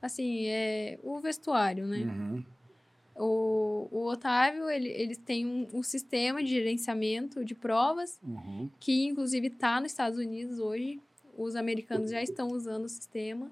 assim, é, o vestuário, né? Uhum. O, o Otávio, ele, eles têm um, um sistema de gerenciamento de provas, Uhum. que inclusive está nos Estados Unidos hoje. Os americanos já estão usando o sistema,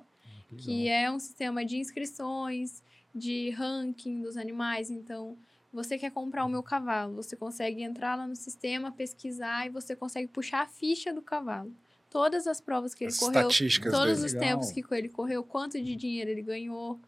que é um sistema de inscrições, de ranking dos animais. Então, você quer comprar o meu cavalo, você consegue entrar lá no sistema, pesquisar e você consegue puxar a ficha do cavalo. Todas as provas que ele As correu, todos os Legal. tempos que ele correu, quanto de dinheiro ele ganhou,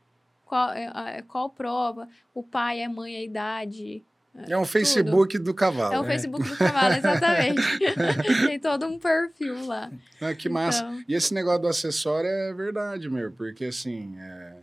qual, é, a- qual prova, o pai, a mãe, a idade. É um Facebook do cavalo. É o É. Facebook do cavalo, exatamente. Tem todo um perfil lá. Ah, que massa. Então, E esse negócio do acessório é verdade, meu, porque assim, é,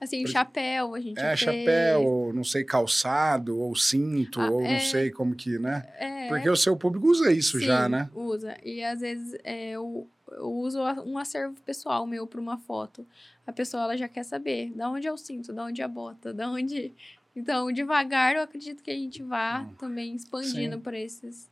assim, Por- chapéu, a gente é fez. chapéu, não sei, calçado, ou cinto, Ah, ou não é. sei como que, né? É, Porque o seu público usa isso já, Sim, né? usa. E às vezes é, eu, eu uso um acervo pessoal meu para uma foto. A pessoa ela já quer saber da onde é o cinto, da onde é a bota, da onde. Então, devagar, eu acredito que a gente vá Hum. também expandindo para esses.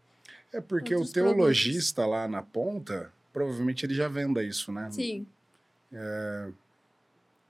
É porque o teu produtos. lá na ponta, provavelmente ele já venda isso, né? Sim.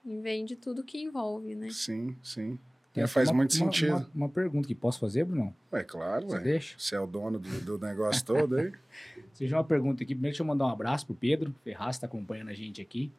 E vende tudo que envolve, né? Sim, sim. Tem É, até faz uma- muito uma- sentido. Uma, uma pergunta que posso fazer, Bruno? É claro, Você ué. deixa? Você é o dono do, do negócio todo aí. Seja uma pergunta aqui. Primeiro, deixa eu mandar um abraço pro Pedro Ferraz, que está acompanhando a gente aqui.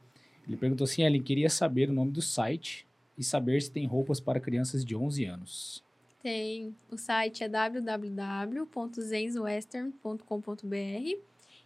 Ele perguntou assim: Ellen, queria saber o nome do site e saber se tem roupas para crianças de 11 anos. Tem. O site é www.zenswestern.com.br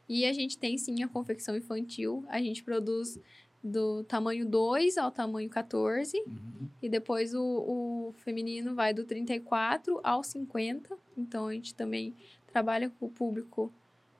e a gente tem sim a confecção infantil. A gente produz do tamanho 2 ao tamanho 14 Uhum. e depois o, o feminino vai do 34 ao 50. Então a gente também trabalha com o público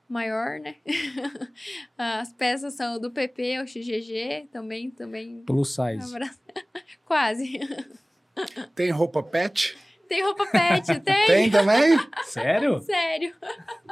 maior, né? As peças são do PP ao XGG, também, também. Plus size. Quase. Tem roupa pet? Tem roupa pet, tem? Tem também? Sério? Sério.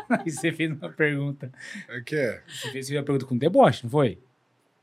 Aí você fez uma pergunta. O quê? Você fez uma pergunta com deboche, não foi?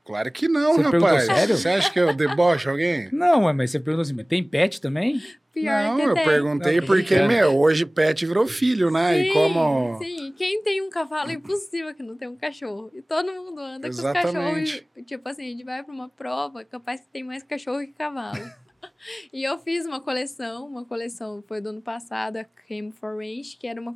Claro que não, Você perguntou rapaz. sério? Você acha que eu debocho alguém? Não, mas você perguntou assim: mas tem pet também? Pior não, que eu tem. perguntei Não, porque, meu, hoje pet virou filho, né? Sim, e como. Sim, quem tem um cavalo é impossível que não tenha um cachorro. E todo mundo anda Exatamente. com os cachorros. Tipo assim, a gente vai pra uma prova, capaz que tem mais cachorro que cavalo. e eu fiz uma coleção, uma coleção foi do ano passado, a Came for Range, que era uma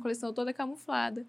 coleção toda camuflada.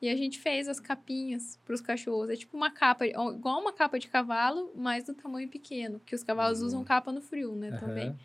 E a gente fez as capinhas pros cachorros. É tipo uma capa, igual uma capa de cavalo, mas do tamanho pequeno. Porque os cavalos usam capa no frio, né? Aham. Também.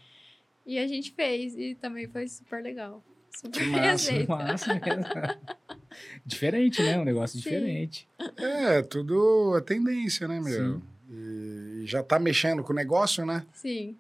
E a gente fez, e também foi super legal. Super Que massa. Massa mesmo. diferente, né? Um negócio Sim. diferente. É, tudo é tendência, né, meu? Sim. E, já tá mexendo com o negócio, né? Sim,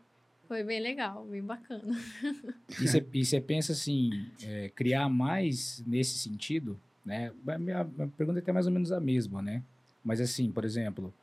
foi bem legal, bem bacana. E você- E você pensa assim, é, criar mais nesse sentido, né? A minha, pergunta é até mais ou menos a mesma, né? Mas assim, por exemplo,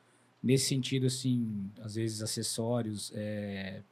nesse sentido, assim, às vezes acessórios, é,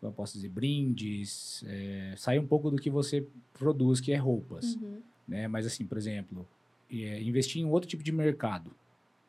como eu posso dizer, brindes, é, sai um pouco do que você produz, que é roupas, Uhum. né? Mas assim, por exemplo, é, investir em outro tipo de mercado.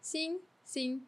Sim, sim.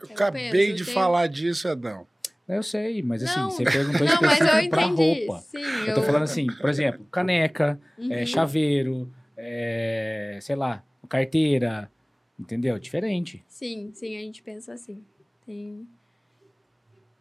Eu Eu acabei penso, de tem- falar disso, Adão. Eu sei, mas assim, Não. você perguntou Não, mas eu específico roupa. Sim, Eu tô falando assim, por exemplo, caneca, é, Uhum. chaveiro, é, sei lá, carteira, Entendeu? Diferente. Sim, sim, a gente pensa assim. Tem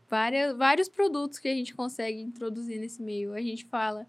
várias, vários produtos que a gente consegue introduzir nesse meio. A gente fala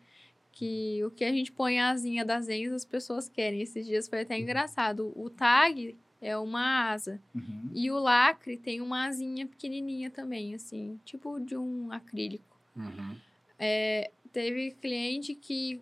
que o que a gente põe a asinha das enzas, as pessoas querem. Esses dias foi até engraçado. O tag é uma asa. Uhum. E o lacre tem uma asinha pequenininha também, assim, tipo de um acrílico. Uhum. É, teve cliente que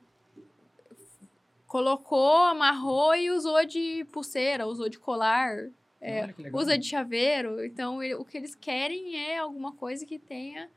colocou, amarrou e usou de pulseira, usou de colar, é, usa de chaveiro. Então, ele- o que eles querem é alguma coisa que tenha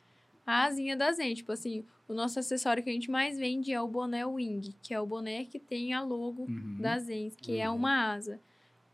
a asinha da Zen. Tipo assim, o nosso acessório que a gente mais vende é o boné Wing, que é o boné que tem a logo Uhum. da Zen, que é Uhum. uma asa.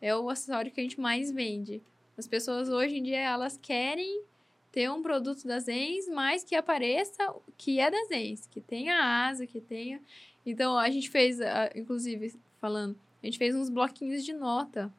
É o acessório que a gente mais vende. As pessoas hoje em dia, elas querem ter um produto da Zens, mas que apareça que é da Zens, que tenha asa, que tenha... Então, a gente fez, inclusive, falando, a gente fez uns bloquinhos de nota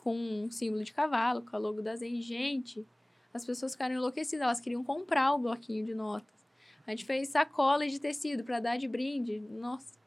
com um símbolo de cavalo, com a logo da Zen. Gente, as pessoas ficaram enlouquecidas, elas queriam comprar o bloquinho de notas. A gente fez sacolas de tecido para dar de brinde. Nossa,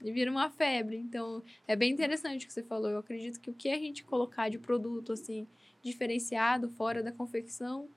e vira uma febre. Então, é bem interessante o que você falou. Eu acredito que o que a gente colocar de produto, assim, diferenciado, fora da confecção,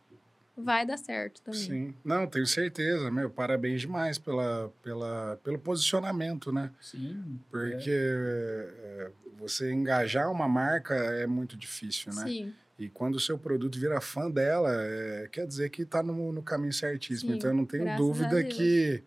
vai dar certo também. Sim. Não, tenho certeza, meu. Parabéns demais pela, pela, pelo posicionamento, né? Sim. Porque é, você engajar uma marca é muito difícil, né? Sim, E quando o seu produto vira fã dela, é, quer dizer que está no, no caminho certíssimo. Sim, então eu não tenho dúvida que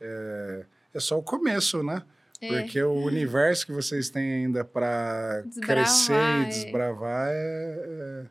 é, é só o começo, né? é. Porque o universo que vocês têm ainda para crescer é. e desbravar é,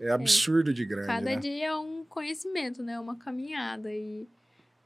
é, é absurdo de grande. Cada né? dia é um conhecimento, né? Uma caminhada. E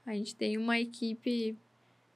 a gente tem uma equipe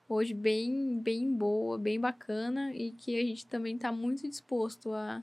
hoje bem, bem boa, bem bacana e que a gente também está muito disposto a,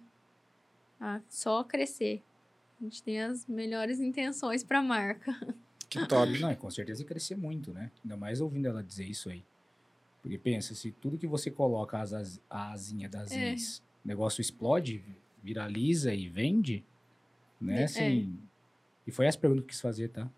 a só crescer. A gente tem as melhores intenções para a marca. Que top. Não, e com certeza crescer muito, né? Ainda mais ouvindo ela dizer isso aí. Porque pensa, se tudo que você coloca as, as, a asinha das É. ins, o negócio explode, viraliza e vende, né? É. Assim. E foi essa pergunta que eu quis fazer, tá?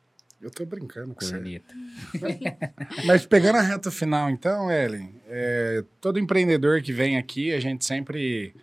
Eu tô brincando com você. Corneta. Mas pegando a reta final, então, Ellen, é, todo empreendedor que vem aqui, a gente sempre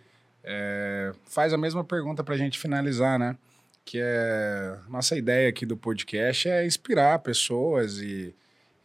é, faz a mesma pergunta para a gente finalizar, né? Que é nossa ideia aqui do podcast é inspirar pessoas e,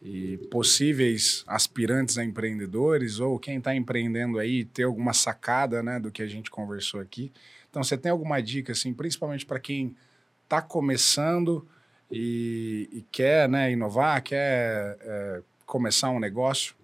e possíveis aspirantes a empreendedores ou quem está empreendendo aí ter alguma sacada, né, do que a gente conversou aqui. Então, você tem alguma dica, assim, principalmente para quem está começando e, e quer, né, inovar, quer é, começar um negócio?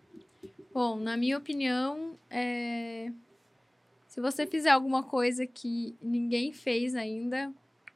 Bom, na minha opinião, é... se você fizer alguma coisa que ninguém fez ainda,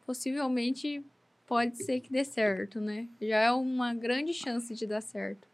possivelmente pode ser que dê certo, né? Já é uma grande chance de dar certo.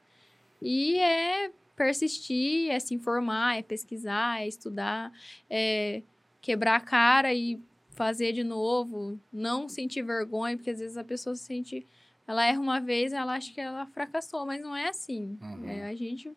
E é persistir, é se informar, é pesquisar, é estudar, é quebrar a cara e fazer de novo, não sentir vergonha, porque às vezes a pessoa se sente. Ela erra uma vez, ela acha que ela fracassou, mas não é assim. Uhum. É, a gente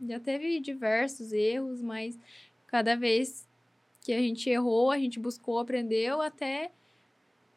já teve diversos erros, mas cada vez que a gente errou, a gente buscou, aprendeu até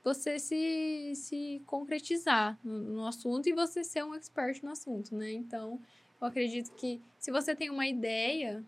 você se, se concretizar no, no assunto e você ser um expert no assunto, né? Então, eu acredito que se você tem uma ideia,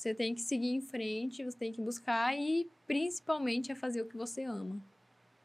você tem que seguir em frente, você tem que buscar e principalmente é fazer o que você ama.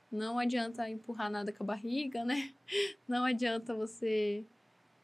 Não adianta empurrar nada com a barriga, né? Não adianta você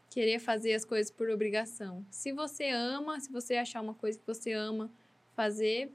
querer fazer as coisas por obrigação. Se você ama, se você achar uma coisa que você ama fazer,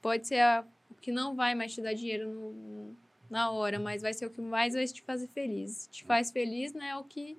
pode ser o que não vai mais te dar dinheiro no- na hora, mas vai ser o que mais vai te fazer feliz. Te faz feliz, né, é o que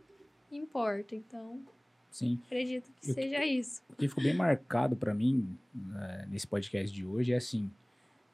importa. Então, Sim. acredito que Eu- seja isso. O que ficou bem marcado para mim né, nesse podcast de hoje é assim: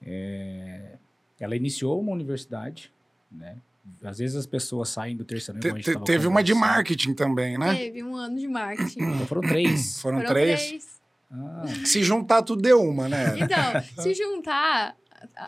é, ela iniciou uma universidade, né? Às vezes as pessoas saem do terceiro ano, Te- te- teve uma de marketing também, né? Teve um ano de marketing. Então foram três. Foram, Foram três. Ah, Se juntar, tudo deu uma, né? Então, se juntar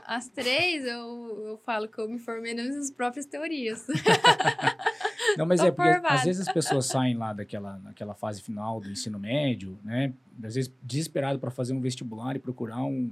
as três, eu, eu falo que eu me formei nas minhas próprias teorias. Não, mas é porque formada. às vezes as pessoas saem lá daquela naquela fase final do ensino médio, né? Às vezes desesperado para fazer um vestibular e procurar um-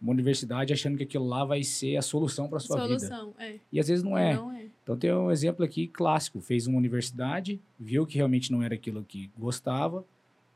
uma universidade achando que aquilo lá vai ser a solução para sua vida. Solução, é. E às vezes não é. Não é. Então tem um exemplo aqui clássico, fez uma universidade, viu que realmente não era aquilo que gostava,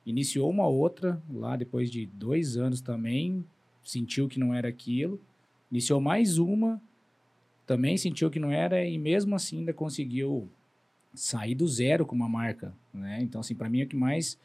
iniciou uma outra lá depois de dois anos também, sentiu que não era aquilo, Iniciou mais uma, também sentiu que não era e mesmo assim ainda conseguiu sair do zero com uma marca, né? Então, assim, para mim o que mais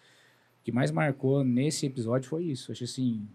que mais marcou nesse episódio foi isso. Acho assim,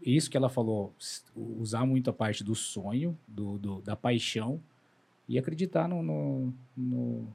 isso que ela falou, usar muito a parte do sonho, do, do da paixão e acreditar no, no, no,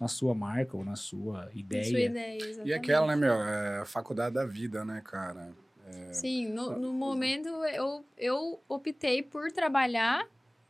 na sua marca ou na sua ideia. Sua ideia. E aquela, né, meu, é a faculdade da vida, né, cara? É... Sim, no, no momento eu, eu optei por trabalhar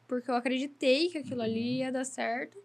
porque eu acreditei que aquilo ali ia dar certo,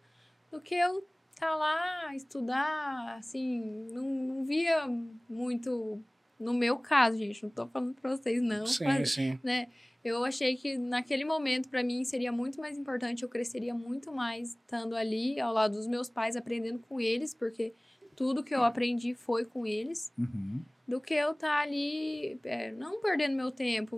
do que eu tá lá, estudar, assim, não, não via muito. No meu caso, gente, não tô falando pra vocês, não. Sim, mas, sim. Né, eu achei que naquele momento, para mim, seria muito mais importante, eu cresceria muito mais estando ali, ao lado dos meus pais, aprendendo com eles, porque tudo que eu aprendi foi com eles, uhum. do que eu estar tá ali, é, não perdendo meu tempo,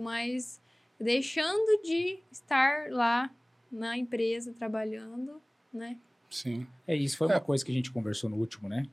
mas deixando de estar lá na empresa trabalhando, né? Sim. É, isso foi uma é. coisa que a gente conversou no último, né?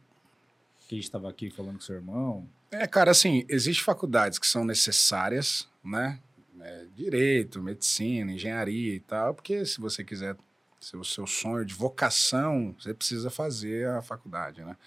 Que a gente estava aqui falando com seu irmão. É, cara, assim, existem faculdades que são necessárias, né? É, direito, medicina, engenharia e tal, porque se você quiser ser o seu sonho de vocação, você precisa fazer a faculdade, né?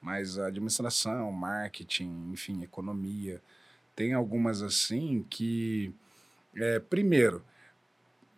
Mas a administração, marketing, enfim, economia, tem algumas assim que, é, primeiro,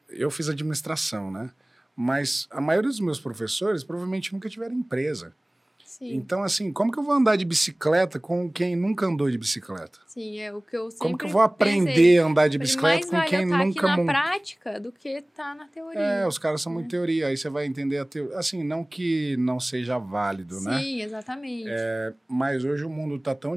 eu fiz administração, né? Mas a maioria dos meus professores provavelmente nunca tiveram empresa. Sim. Então, assim, como que eu vou andar de bicicleta com quem nunca andou de bicicleta? Sim, é o que eu sempre Como que eu vou aprender pensei, a andar de bicicleta com quem nunca... Mais na prática do que tá na teoria. É, os caras são muito é. teoria, aí você vai entender a teoria. Assim, não que não seja válido, Sim, né? Sim, exatamente. É, mas hoje o mundo tá tão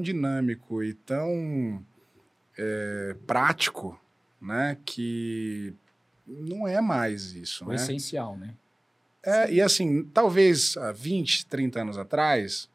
dinâmico e tão é, prático, né, que não é mais isso. O né? essencial, né? É, e assim, talvez há 20, 30 anos atrás,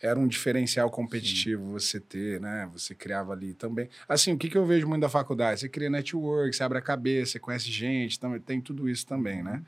era um diferencial competitivo Sim. você ter, né? Você criava ali também. Assim, o que, que eu vejo muito da faculdade? Você cria network, você abre a cabeça, você conhece gente, também, tem tudo isso também, né?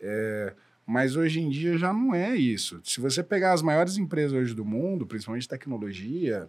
É, mas hoje em dia já não é isso. Se você pegar as maiores empresas hoje do mundo, principalmente tecnologia,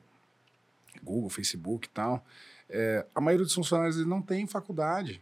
Google, Facebook e tal, é, a maioria dos funcionários não tem faculdade.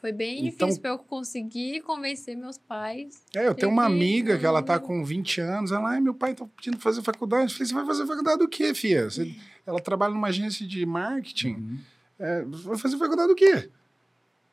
Foi bem então, difícil para eu conseguir convencer meus pais. É, eu tenho uma amiga que ela tá com 20 anos, ela, ai, meu pai tá pedindo fazer faculdade. Eu falei, você vai fazer faculdade do quê, filha? Você, ela trabalha numa agência de marketing. Uhum. É, vai fazer faculdade do quê?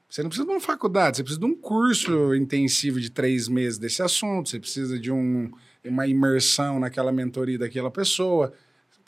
Você não precisa de uma faculdade, você precisa de um curso intensivo de três meses desse assunto, você precisa de um, uma imersão naquela mentoria daquela pessoa.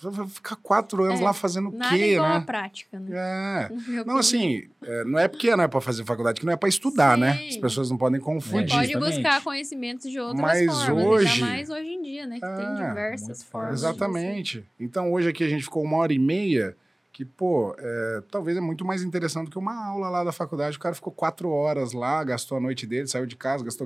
Vai ficar quatro anos é, lá fazendo o nada quê, igual né? a prática, né? É. Não, assim, é, não é porque não é para fazer faculdade, que não é para estudar, né? Sim. né? As pessoas não podem confundir. Você pode buscar conhecimentos de outras Mas formas, hoje, ainda mais hoje em dia, né? Que é, tem diversas formas. Exatamente. Então, hoje aqui a gente ficou uma hora e meia, que, pô, é, talvez é muito mais interessante do que uma aula lá da faculdade. O cara ficou quatro horas lá, gastou a noite dele, saiu de casa, gastou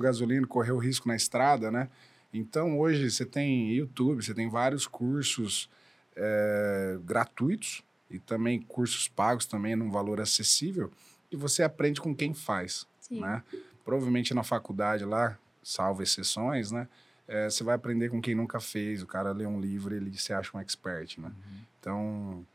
gasolina, correu risco na estrada, né? Então, hoje você tem YouTube, você tem vários cursos é, gratuitos e também cursos pagos também num valor acessível e você aprende com quem faz, Sim. né? Provavelmente na faculdade lá, salvo exceções, né? É, você vai aprender com quem nunca fez. O cara lê um livro, ele se acha um expert, né? Uhum. Então,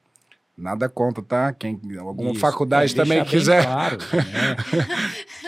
nada conta, tá? Quem alguma Isso, faculdade também quiser. Claro, né?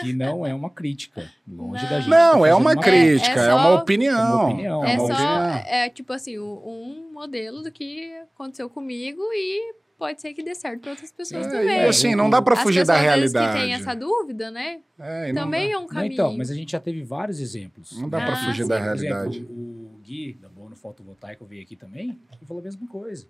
que não é uma crítica, longe não. da gente. Não, tá é uma, uma crítica, é, é, é, uma opinião. É, uma opinião. é, é só, opinião. é tipo assim, um modelo do que aconteceu comigo e pode ser que dê certo para outras pessoas é, também. É assim, não dá para fugir da realidade. que tem essa dúvida, né? É, também é um caminho. Não, então, mas a gente já teve vários exemplos. Não dá ah, para fugir sim. da realidade. Exemplo, o Gui, da Bono Fotovoltaico, veio aqui também e falou a mesma coisa,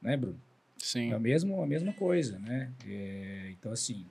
né, Bruno? Sim. É a mesma, a mesma coisa, né? É, então, assim,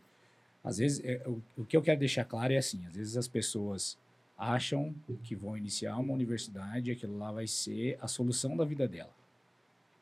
às vezes, é, o, o que eu quero deixar claro é assim, às vezes as pessoas acham que vão iniciar uma universidade e aquilo lá vai ser a solução da vida dela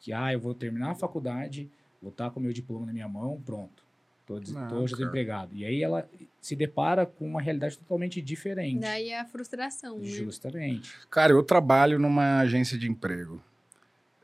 que ah, eu vou terminar a faculdade, vou estar com o meu diploma na minha mão, pronto. Estou desempregado. E aí ela se depara com uma realidade totalmente diferente. Daí a frustração, né? Justamente. Cara, eu trabalho numa agência de emprego.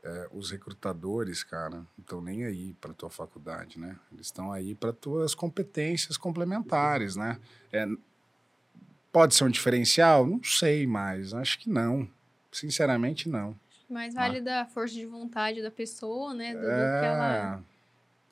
É, os recrutadores, cara, não estão nem aí para tua faculdade, né? Eles estão aí para tuas competências complementares, né? É, pode ser um diferencial? Não sei, mas acho que não. Sinceramente, não. Mais vale ah. da força de vontade da pessoa, né? Do, é... do que ela.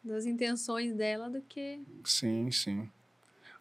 Das intenções dela do que. Sim, sim.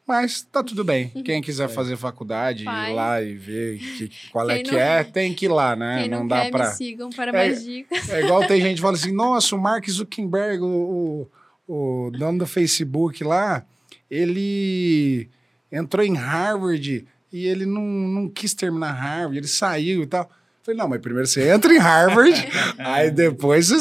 Mas tá tudo bem. Uhum. Quem quiser É. fazer faculdade, Faz. ir lá e ver que, qual é Quem que não- é, tem que ir lá, né? Quem não, dá quer, pra. me sigam para É- mais dicas. É igual tem gente que fala assim: nossa, o Mark Zuckerberg, o, o, o dono do Facebook lá, ele entrou em Harvard e ele não, não quis terminar Harvard, ele saiu e tal. Eu Falei, não, mas primeiro você entra em Harvard, aí depois você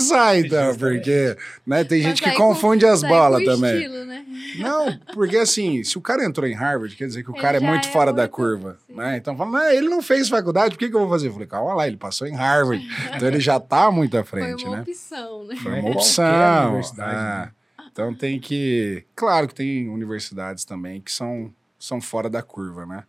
sai, então, porque né, tem gente que confunde as sai bolas também. Estilo, né? Não, porque assim, se o cara entrou em Harvard, quer dizer que o Ele cara é muito é fora da curva, né? Então fala, "Mas ele não fez faculdade, por que, que eu vou fazer? Eu falei, calma lá, ele passou em Harvard, então ele já tá muito à Foi frente, uma né? opção, né? Foi Não é uma opção. universidade, é. né? Então tem que. Claro que tem universidades também que são, são fora da curva, né?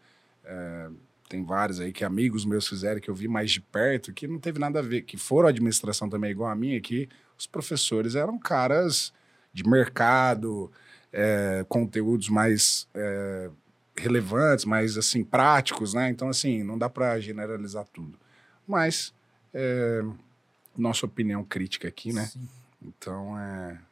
É, tem vários aí que amigos meus fizeram que eu vi mais de perto que não teve nada a ver, que foram administração também igual a minha, que os professores eram caras de mercado, é, conteúdos mais é, relevantes, mais assim, práticos, né? Então, assim, não dá para generalizar tudo. Mas é, nossa opinião crítica aqui, né? Sim. Então, é,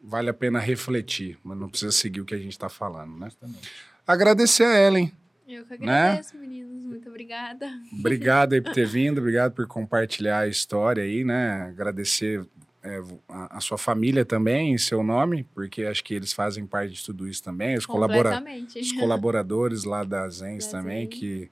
vale a pena refletir, mas não precisa seguir o que a gente está falando, né? Justamente. Agradecer a Ellen. Eu que Né? agradeço, meninos. Muito obrigada. Obrigado aí por ter vindo, obrigado por compartilhar a história aí, né? Agradecer é, a, a sua família também, em seu nome, porque acho que eles fazem parte de tudo isso também, os, colabora os colaboradores lá da Zens Da também, Zens. que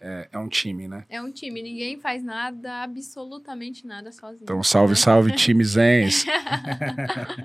é, é um time, né? É um time, ninguém faz nada, absolutamente nada sozinho. Então, salve, salve, time Zens.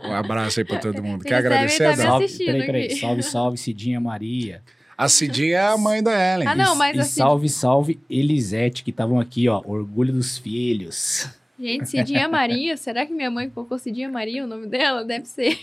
Um abraço aí para todo mundo. Quer Eles agradecer, me Adão? Salve, peraí, peraí. Salve, salve, Cidinha Maria. A Cidinha é a mãe da Ellen. Ah, não, E- mas e assim- salve, salve, Elisete, que estavam aqui, ó. Orgulho dos filhos. Gente, Cidinha Maria, será que minha mãe colocou Cidinha Maria o nome dela? Deve ser.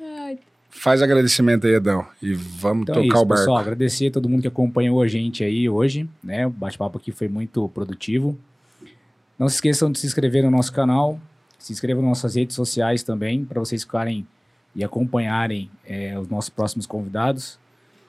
Ai, Faz agradecimento aí, Adão. E vamos Então é tocar isso, o barco. pessoal. Agradecer a todo mundo que acompanhou a gente aí hoje, né? O bate-papo aqui foi muito produtivo. Não se esqueçam de se inscrever no nosso canal, se inscrevam nas nossas redes sociais também, para vocês ficarem e acompanharem é, os nossos próximos convidados.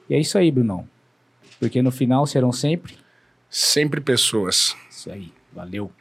E é isso aí, Brunão. Porque no final serão sempre Sempre pessoas. isso aí. Valeu.